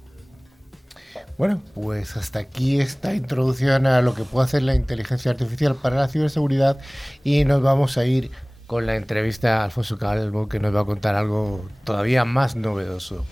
Bueno, pues hasta aquí esta introducción a lo que puede hacer la inteligencia artificial para la ciberseguridad y nos vamos a ir con la entrevista a Alfonso Calvo que nos va a contar algo todavía más novedoso.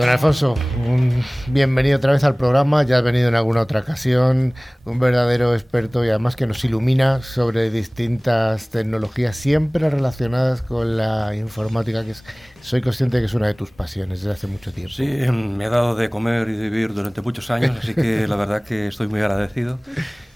Don Alfonso, un bienvenido otra vez al programa, ya has venido en alguna otra ocasión, un verdadero experto y además que nos ilumina sobre distintas tecnologías siempre relacionadas con la informática, que soy consciente de que es una de tus pasiones desde hace mucho tiempo. Sí, me he dado de comer y de vivir durante muchos años, así que la verdad que estoy muy agradecido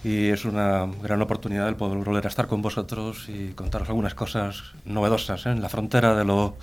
y es una gran oportunidad el poder volver a estar con vosotros y contaros algunas cosas novedosas ¿eh? en la frontera de lo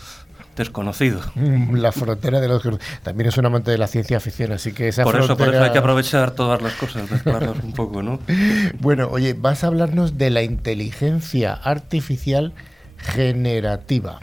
desconocido. Mm, la frontera de los también es un amante de la ciencia ficción, así que esa por eso, por eso hay que aprovechar todas las cosas, mezclarlas un poco, ¿no? Bueno, oye, vas a hablarnos de la inteligencia artificial generativa.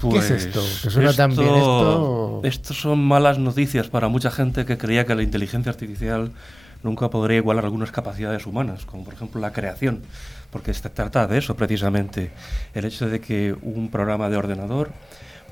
¿Qué es pues esto? ¿Que suena esto, también esto? Esto son malas noticias para mucha gente que creía que la inteligencia artificial nunca podría igualar algunas capacidades humanas, como por ejemplo la creación, porque se trata de eso precisamente, el hecho de que un programa de ordenador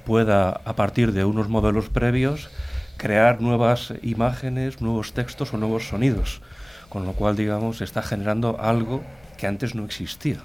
pueda, a partir de unos modelos previos, crear nuevas imágenes, nuevos textos o nuevos sonidos. Con lo cual, digamos, está generando algo que antes no existía.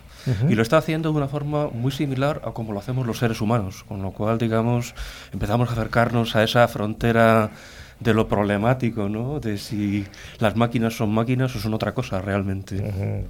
Y lo está haciendo de una forma muy similar a como lo hacemos los seres humanos. Con lo cual, digamos, empezamos a acercarnos a esa frontera de lo problemático, ¿no? De si las máquinas son máquinas o son otra cosa realmente.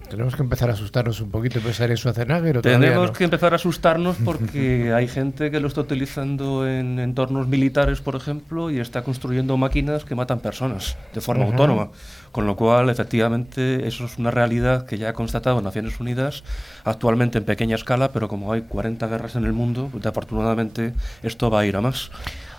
Tenemos que empezar a asustarnos un poquito y pensar en Schwarzenegger. Tenemos que empezar a asustarnos porque hay gente que lo está utilizando en entornos militares, por ejemplo, y está construyendo máquinas que matan personas de forma autónoma. Con lo cual, efectivamente, eso es una realidad que ya ha constatado Naciones Unidas, actualmente en pequeña escala, pero como hay 40 guerras en el mundo, pues, afortunadamente esto va a ir a más.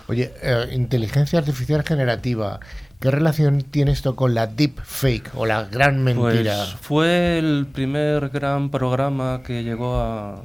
Oye, eh, inteligencia artificial generativa, ¿qué relación tiene esto con la deep fake o la gran mentira? Pues fue el primer gran programa que llegó a,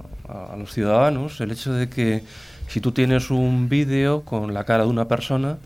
los ciudadanos, el hecho de que si tú tienes un vídeo con la cara de una persona,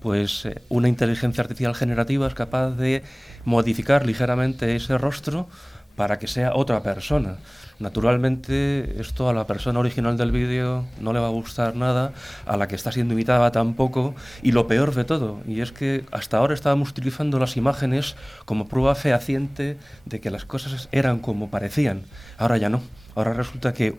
pues eh, una inteligencia artificial generativa es capaz de modificar ligeramente ese rostro para que sea otra persona. Naturalmente, esto a la persona original del vídeo no le va a gustar nada, a la que está siendo imitada tampoco, y lo peor de todo, y es que hasta ahora estábamos utilizando las imágenes como prueba fehaciente de que las cosas eran como parecían. Ahora ya no. Ahora resulta que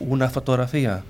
una fotografía,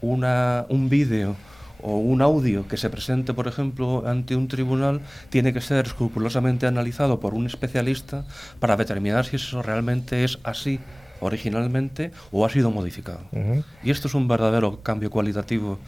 una, un vídeo o un audio que se presente, por ejemplo, ante un tribunal, tiene que ser escrupulosamente analizado por un especialista para determinar si eso realmente es así originalmente o ha sido modificado. Y esto es un verdadero cambio cualitativo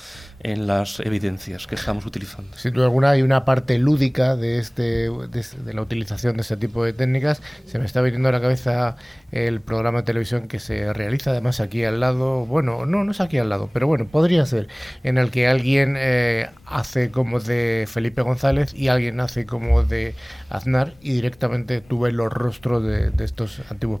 en las evidencias que estamos utilizando. Sin duda alguna hay una parte lúdica de, este, de, la utilización de este tipo de técnicas. Se me está viniendo a la cabeza el programa de televisión que se realiza además aquí al lado, bueno, no, no es aquí al lado, pero bueno, podría ser, en el que alguien eh, hace como de Felipe González y alguien hace como de Aznar y directamente tuve los rostros de, estos antiguos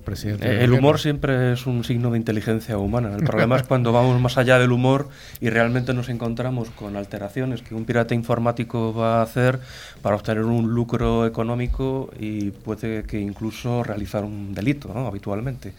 presidentes. el humor siempre es un signo de inteligencia humana. El problema es cuando vamos más allá del humor y realmente nos encontramos encontramos con alteraciones que un pirata informático va a hacer para obtener un lucro económico y puede que incluso realizar un delito habitualmente.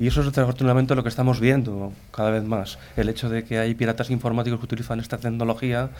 Y eso es desafortunadamente lo que estamos viendo cada vez más, el hecho de que hay piratas informáticos que utilizan esta tecnología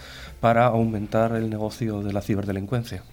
para aumentar el negocio de la ciberdelincuencia.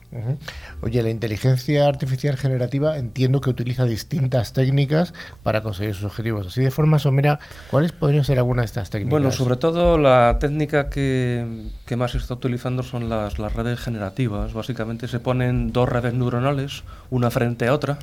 Oye, la inteligencia artificial generativa entiendo que utiliza distintas técnicas para conseguir sus objetivos. Así de forma somera, ¿cuáles podrían ser algunas de estas técnicas? Bueno, sobre todo la técnica que, más se está utilizando son las, las redes generativas. Básicamente se ponen dos redes neuronales, una frente a otra.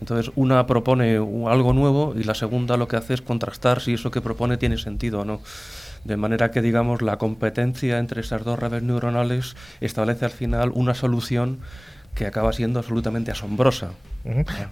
Entonces, una propone algo nuevo y la segunda lo que hace es contrastar si eso que propone tiene sentido o no. De manera que, digamos, la competencia entre esas dos redes neuronales establece al final una solución que acaba siendo absolutamente asombrosa.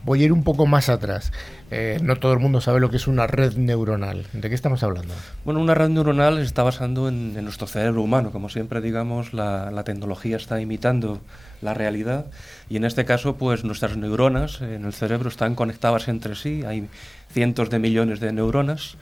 Voy a ir un poco más atrás. Eh, no todo el mundo sabe lo que es una red neuronal. ¿De qué estamos hablando? Bueno, una red neuronal está basando en, nuestro cerebro humano. Como siempre, digamos, la, la, tecnología está imitando la realidad y en este caso, pues nuestras neuronas en el cerebro están conectadas entre sí. Hay cientos de millones de neuronas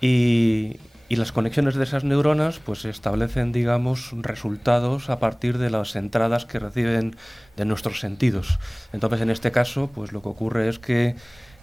y, y las conexiones de esas neuronas pues establecen, digamos, resultados a partir de las entradas que reciben de nuestros sentidos. Entonces, en este caso, pues lo que ocurre es que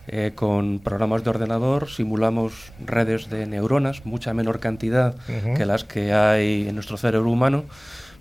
eh, con programas de ordenador simulamos redes de neuronas, mucha menor cantidad que las que hay en nuestro cerebro humano,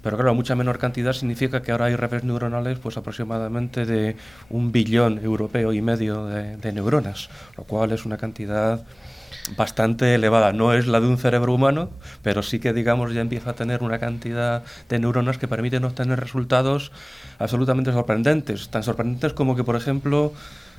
pero claro, mucha menor cantidad significa que ahora hay redes neuronales pues aproximadamente de un billón europeo y medio de neuronas, lo cual es una cantidad bastante elevada. No es la de un cerebro humano, pero sí que, digamos, ya empieza a tener una cantidad de neuronas que permiten obtener resultados absolutamente sorprendentes. Tan sorprendentes como que, por ejemplo,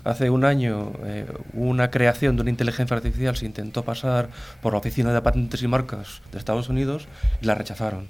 hace un año eh, una creación de una inteligencia artificial se intentó pasar por la Oficina de Patentes y Marcas de Estados Unidos y la rechazaron.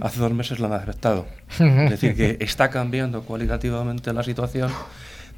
Hace dos meses la han aceptado. es decir, que está cambiando cualitativamente la situación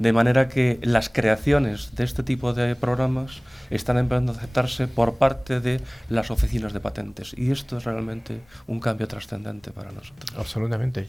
de manera que las creaciones de este tipo de programas están empezando a aceptarse por parte de las oficinas de patentes. Y esto es realmente un cambio trascendente para nosotros. Absolutamente.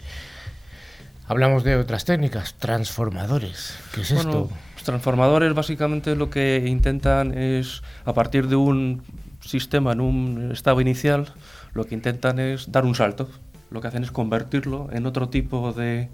Hablamos de otras técnicas, transformadores. ¿Qué es esto? Los transformadores básicamente lo que intentan es, a partir de un sistema en un estado inicial, lo que intentan es dar un salto. Lo que hacen es convertirlo en otro tipo de,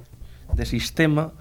de sistema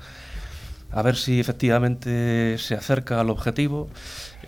a ver si efectivamente se acerca al objetivo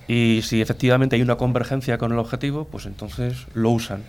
y si efectivamente hay una convergencia con el objetivo, pues entonces lo usan.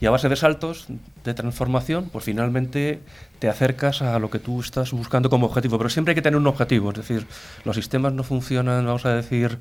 Y a base de saltos de transformación, pues finalmente te acercas a lo que tú estás buscando como objetivo. Pero siempre hay que tener un objetivo, es decir, los sistemas no funcionan, vamos a decir,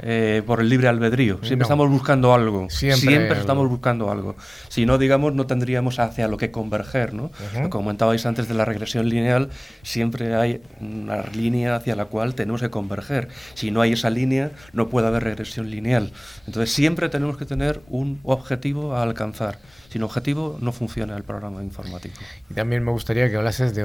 eh, por el libre albedrío. Siempre estamos buscando algo. Siempre, estamos buscando algo. Si no, digamos, no tendríamos hacia lo que converger. ¿no? Como comentabais antes de la regresión lineal, siempre hay una línea hacia la cual tenemos que converger. Si no hay esa línea, no puede haber regresión lineal. Entonces, siempre tenemos que tener un objetivo a alcanzar. Sin objetivo no funciona el programa informático. Y también me gustaría que hablases de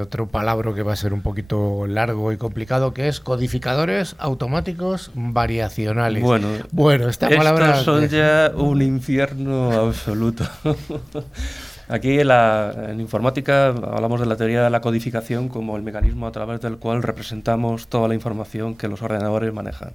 otro palabra que va a ser un poquito largo y complicado, que es codificadores automáticos variacionales. Bueno, bueno esta palabra... Son ya un infierno absoluto. Aquí en, la, informática hablamos de la teoría de la codificación como el mecanismo a través del cual representamos toda la información que los ordenadores manejan.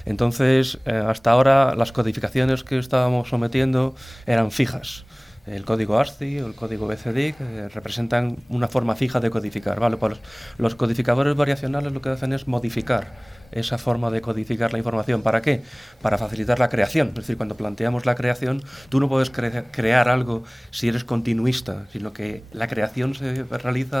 Entonces, eh, hasta ahora las codificaciones que estábamos sometiendo eran fijas el código ASCII o el código BCD, que representan una forma fija de codificar. ¿vale? Pues los codificadores variacionales lo que hacen es modificar esa forma de codificar la información. ¿Para qué? Para facilitar la creación. Es decir, cuando planteamos la creación, tú no puedes crear algo si eres continuista, sino que la creación se realiza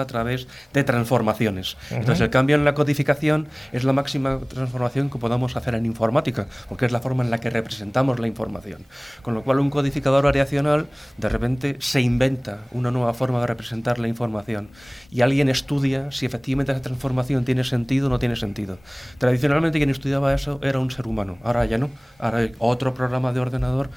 a través de transformaciones. Entonces, el cambio en la codificación es la máxima transformación que podamos hacer en informática, porque es la forma en la que representamos la información. Con lo cual, un codificador variacional, de repente se inventa una nueva forma de representar la información y alguien estudia si efectivamente esa transformación tiene sentido o no tiene sentido. Tradicionalmente quien estudiaba eso era un ser humano, ahora ya no, ahora hay otro programa de ordenador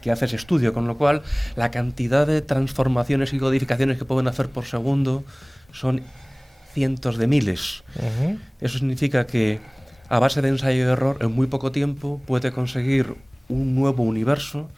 que hace ese estudio, con lo cual la cantidad de transformaciones y codificaciones que pueden hacer por segundo son cientos de miles. Eso significa que a base de ensayo y error, en muy poco tiempo puede conseguir un nuevo universo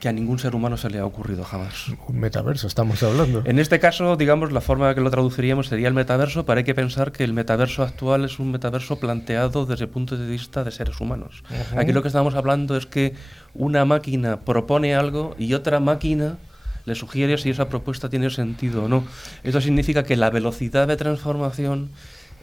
que a ningún ser humano se le ha ocurrido jamás. Un metaverso, estamos hablando. En este caso, digamos, la forma que lo traduciríamos sería el metaverso, pero hay que pensar que el metaverso actual es un metaverso planteado desde el punto de vista de seres humanos. Aquí lo que estamos hablando es que una máquina propone algo y otra máquina le sugiere si esa propuesta tiene sentido o no. Eso significa que la velocidad de transformación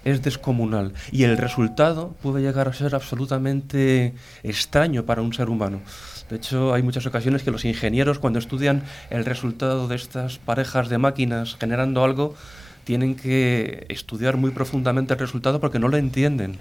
es descomunal y el resultado puede llegar a ser absolutamente extraño para un ser humano. De hecho, hay muchas ocasiones que los ingenieros cuando estudian el resultado de estas parejas de máquinas generando algo, tienen que estudiar muy profundamente el resultado porque no lo entienden,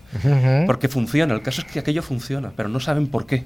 porque funciona. El caso es que aquello funciona, pero no saben por qué.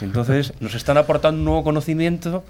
Entonces, nos están aportando un nuevo conocimiento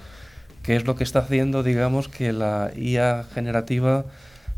que es lo que está haciendo, digamos, que la IA generativa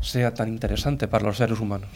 sea tan interesante para los seres humanos.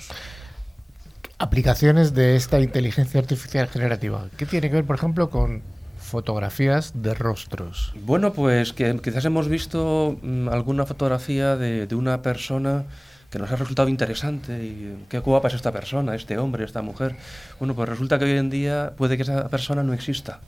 Aplicaciones de esta inteligencia artificial generativa. ¿Qué tiene que ver, por ejemplo, con fotografías de rostros? Bueno, pues que quizás hemos visto mm, alguna fotografía de, de una persona que nos ha resultado interesante y qué guapa es esta persona, este hombre, esta mujer. Bueno, pues resulta que hoy en día puede que esa persona no exista.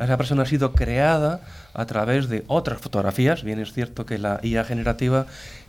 Esa persona ha sido creada a través de otras fotografías. Bien es cierto que la IA generativa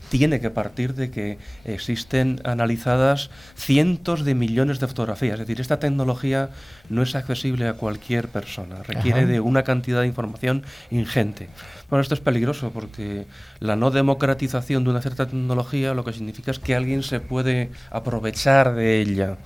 tiene que partir de que existen analizadas cientos de millones de fotografías. Es decir, esta tecnología no es accesible a cualquier persona, requiere de una cantidad de información ingente. Bueno, esto es peligroso porque la no democratización de una cierta tecnología lo que significa es que alguien se puede aprovechar de ella.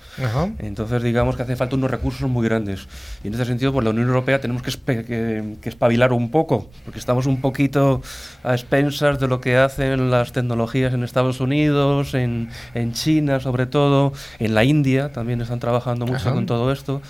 Entonces, digamos que hace falta unos recursos muy grandes. Y en ese sentido, pues la Unión Europea tenemos que, que espabilar un poco, porque estamos un poquito a expensas de lo que hacen las tecnologías en Estados Unidos, en, en China sobre todo, en la India también están trabajando mucho con todo esto.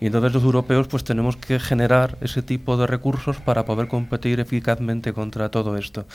Y entonces los europeos pues tenemos que generar ese tipo de recursos para poder competir eficazmente contra todo esto.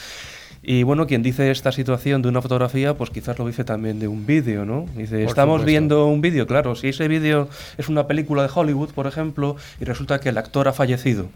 Y bueno, quien dice esta situación de una fotografía, pues quizás lo dice también de un vídeo, ¿no? Dice, estamos viendo un vídeo, claro, si ese vídeo es una película de Hollywood, por ejemplo, y resulta que el actor ha fallecido.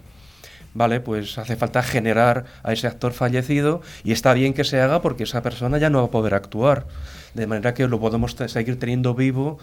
Vale, pues hace falta generar a ese actor fallecido y está bien que se haga porque esa persona ya no va a poder actuar. De manera que lo podemos seguir teniendo vivo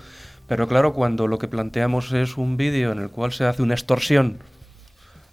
pero claro, cuando lo que planteamos es un vídeo en el cual se hace una extorsión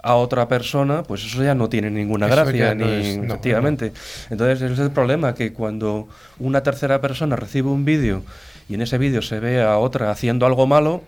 a otra persona, pues eso ya no tiene ninguna gracia, ni efectivamente. Entonces, ese es el problema, que cuando una tercera persona recibe un vídeo y en ese vídeo se ve a otra haciendo algo malo,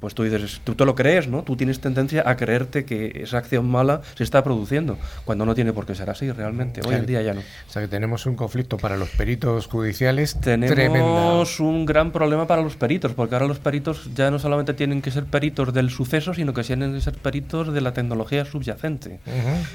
pues tú dices, tú te lo crees, ¿no? Tú tienes tendencia a creerte que esa acción mala se está produciendo, cuando no tiene por qué ser así realmente. Hoy en día ya no. O sea que tenemos un conflicto para los peritos judiciales. Tenemos un gran problema para los peritos, porque ahora los peritos ya no solamente tienen que ser peritos del suceso, sino que tienen que ser peritos de la tecnología subyacente.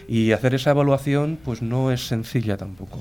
Y hacer esa evaluación, pues no es sencilla tampoco.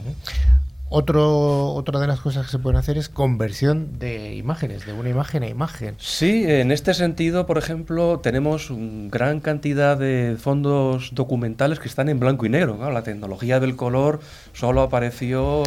Otro, otra de las cosas que se pueden hacer es conversión de imágenes, de una imagen a imagen. Sí, en este sentido, por ejemplo, tenemos gran cantidad de fondos documentales que están en blanco y negro. la tecnología del color solo apareció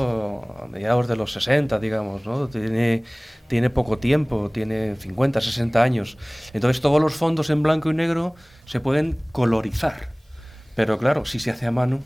a mediados de los 60, digamos, ¿no? Tiene, tiene poco tiempo, tiene 50, 60 años. Entonces todos los fondos en blanco y negro se pueden colorizar. Pero claro, si se hace a mano,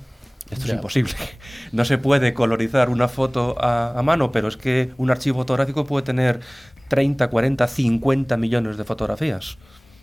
esto es imposible. No se puede colorizar una foto a, mano, pero es que un archivo fotográfico puede tener 30, 40, 50 millones de fotografías.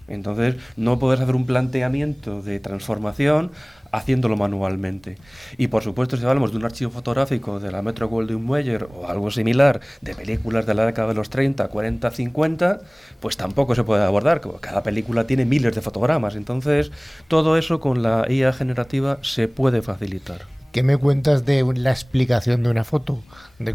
Entonces, no puedes hacer un planteamiento de transformación haciéndolo manualmente. Y por supuesto, si hablamos de un archivo fotográfico de la Metro Goldwyn Mayer o algo similar de películas de la década de los 30, 40, 50, pues tampoco se puede abordar. Cada película tiene miles de fotogramas. Entonces, todo eso con la IA generativa se puede facilitar. ¿Qué me cuentas de la explicación de una foto? De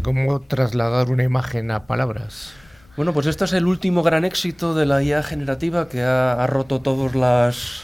cómo trasladar una imagen a palabras. Bueno, pues este es el último gran éxito de la IA generativa que ha, roto todas las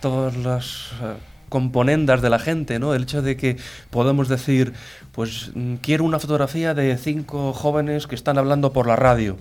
todas las eh, componendas de la gente, ¿no? El hecho de que podemos decir, pues mm, quiero una fotografía de cinco jóvenes que están hablando por la radio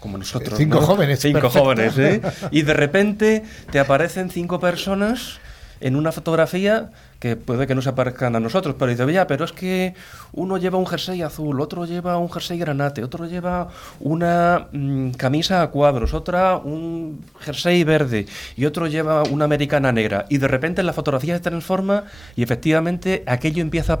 como nosotros. Cinco jóvenes. Cinco jóvenes, ¿eh? Y de repente te aparecen cinco personas en una fotografía que puede que no se aparezcan a nosotros, pero dice, ya, pero es que uno lleva un jersey azul, otro lleva un jersey granate, otro lleva una mm, camisa a cuadros, otra un jersey verde y otro lleva una americana negra. Y de repente la fotografía se transforma y efectivamente aquello empieza a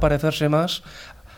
parecerse más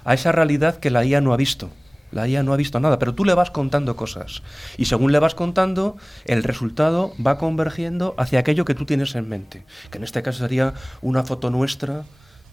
a esa realidad que la IA no ha visto. La IA no ha visto nada, pero tú le vas contando cosas. Y según le vas contando, el resultado va convergiendo hacia aquello que tú tienes en mente. Que en este caso sería una foto nuestra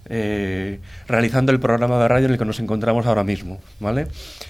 eh, realizando el programa de radio en el que nos encontramos ahora mismo. ¿vale?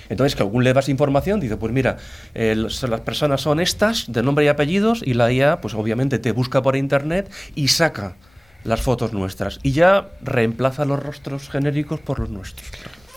Entonces, según le das información, dice, pues mira, las personas son estas, de nombre y apellidos, y la IA, pues obviamente te busca por internet y saca las fotos nuestras. Y ya reemplaza los rostros genéricos por los nuestros.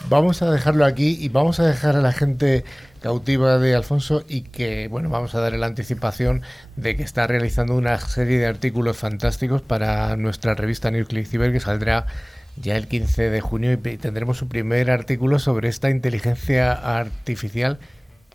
Vamos a dejarlo aquí y vamos a dejar a la gente cautiva de Alfonso y que, bueno, vamos a darle la anticipación de que está realizando una serie de artículos fantásticos para nuestra revista Nucleic Cyber que saldrá ya el 15 de junio y tendremos su primer artículo sobre esta inteligencia artificial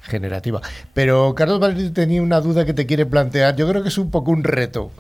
generativa. Pero Carlos Valdés tenía una duda que te quiere plantear. Yo creo que es un poco un reto.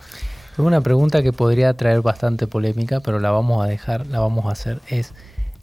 Es una pregunta que podría traer bastante polémica, pero la vamos a dejar, la vamos a hacer. Es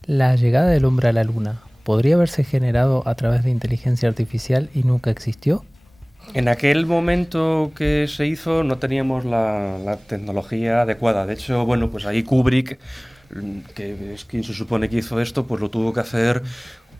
la llegada del hombre a la luna podría haberse generado a través de inteligencia artificial y nunca existió. En aquel momento que se hizo no teníamos la, tecnología adecuada. De hecho, bueno, pues ahí Kubrick, que es quien se supone que hizo esto, pues lo tuvo que hacer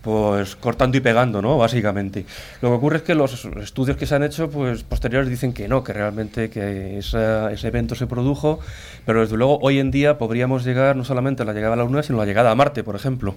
pues cortando y pegando, ¿no? Básicamente. Lo que ocurre es que los estudios que se han hecho, pues posteriores dicen que no, que realmente que ese evento se produjo, pero desde luego hoy en día podríamos llegar no solamente a la llegada a la Luna, sino a la llegada a Marte, por ejemplo.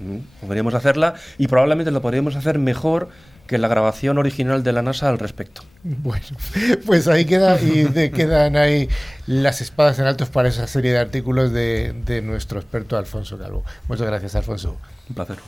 ¿Mm? Podríamos hacerla y probablemente lo podríamos hacer mejor que la grabación original de la NASA al respecto. Bueno, pues ahí queda y quedan ahí las espadas en altos para esa serie de artículos de, de nuestro experto Alfonso Calvo. Muchas gracias, Alfonso. Un placer.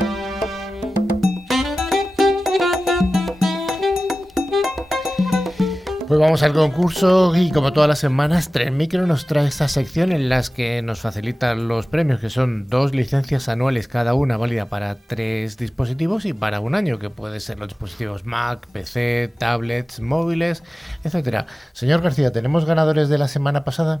Pues vamos al concurso y como todas las semanas, Tren Micro nos trae esta sección en las que nos facilita los premios, que son dos licencias anuales cada una válida para tres dispositivos y para un año, que puede ser los dispositivos Mac, PC, tablets, móviles, etcétera. Señor García, ¿tenemos ganadores de la semana pasada?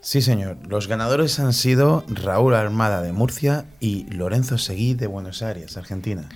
Sí, señor. Los ganadores han sido Raúl Armada de Murcia y Lorenzo Seguí de Buenos Aires, Argentina.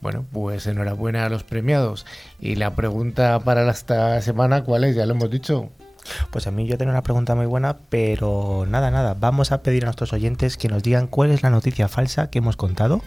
Bueno, pues enhorabuena a los premiados. Y la pregunta para esta semana, ¿cuál es? Ya lo hemos dicho. Pues a mí yo tengo una pregunta muy buena, pero nada, nada. Vamos a pedir a nuestros oyentes que nos digan cuál es la noticia falsa que hemos contado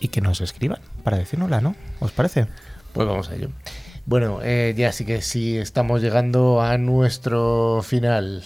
y que nos escriban para decírnosla, ¿no? ¿Os parece? Pues vamos a ello. Bueno, eh, ya sí que sí estamos llegando a nuestro final.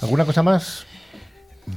¿Alguna cosa más?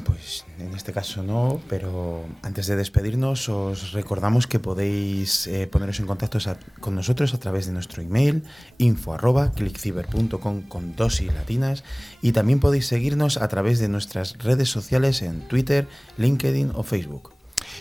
Pues en este caso no, pero antes de despedirnos os recordamos que podéis eh, poneros en contacto con nosotros a través de nuestro email info arroba clickciber.com con dos y latinas y también podéis seguirnos a través de nuestras redes sociales en Twitter, LinkedIn o Facebook.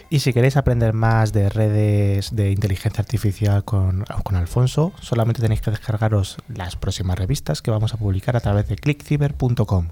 Y si queréis aprender más de redes de inteligencia artificial con, con, Alfonso, solamente tenéis que descargaros las próximas revistas que vamos a publicar a través de clickciber.com.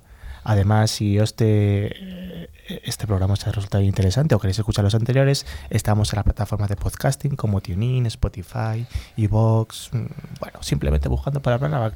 Además, si este, este programa os ha resultado interesante o queréis escuchar los anteriores, estamos en la plataforma de podcasting como TuneIn, Spotify, Evox. Mm, bueno, simplemente buscando para hablar a.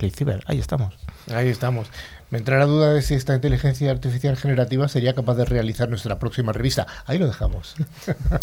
Ahí estamos. Ahí estamos. Me entra la duda de si esta inteligencia artificial generativa sería capaz de realizar nuestra próxima revista. Ahí lo dejamos.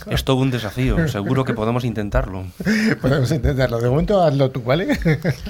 Es todo un desafío. Seguro que podemos intentarlo. Podemos intentarlo. De momento hazlo tú, ¿vale?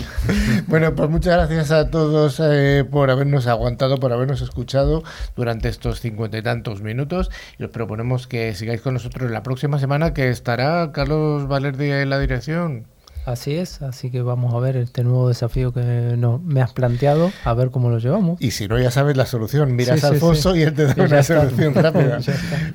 bueno, pues muchas gracias a todos eh, por habernos aguantado, por habernos escuchado durante estos cincuenta y tantos minutos. Y os proponemos que sigáis con nosotros la próxima semana, que estará Carlos Valerdi en la dirección. Así es, así que vamos a ver este nuevo desafío que no, me has planteado, a ver cómo lo llevamos. Y si no, ya sabes la solución. Miras a Alfonso y él te da una solución rápida.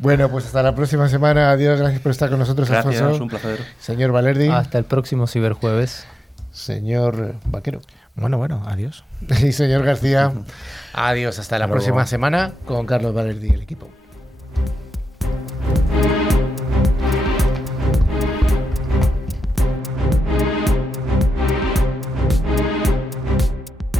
bueno, pues hasta la próxima semana. Adiós, gracias por estar con nosotros, gracias, Alfonso. un placer. Señor Valerdi. Hasta el próximo Ciberjueves. Señor Vaquero. Bueno, bueno, adiós. y señor García, adiós. Hasta la próxima semana con Carlos Valerdi y el equipo.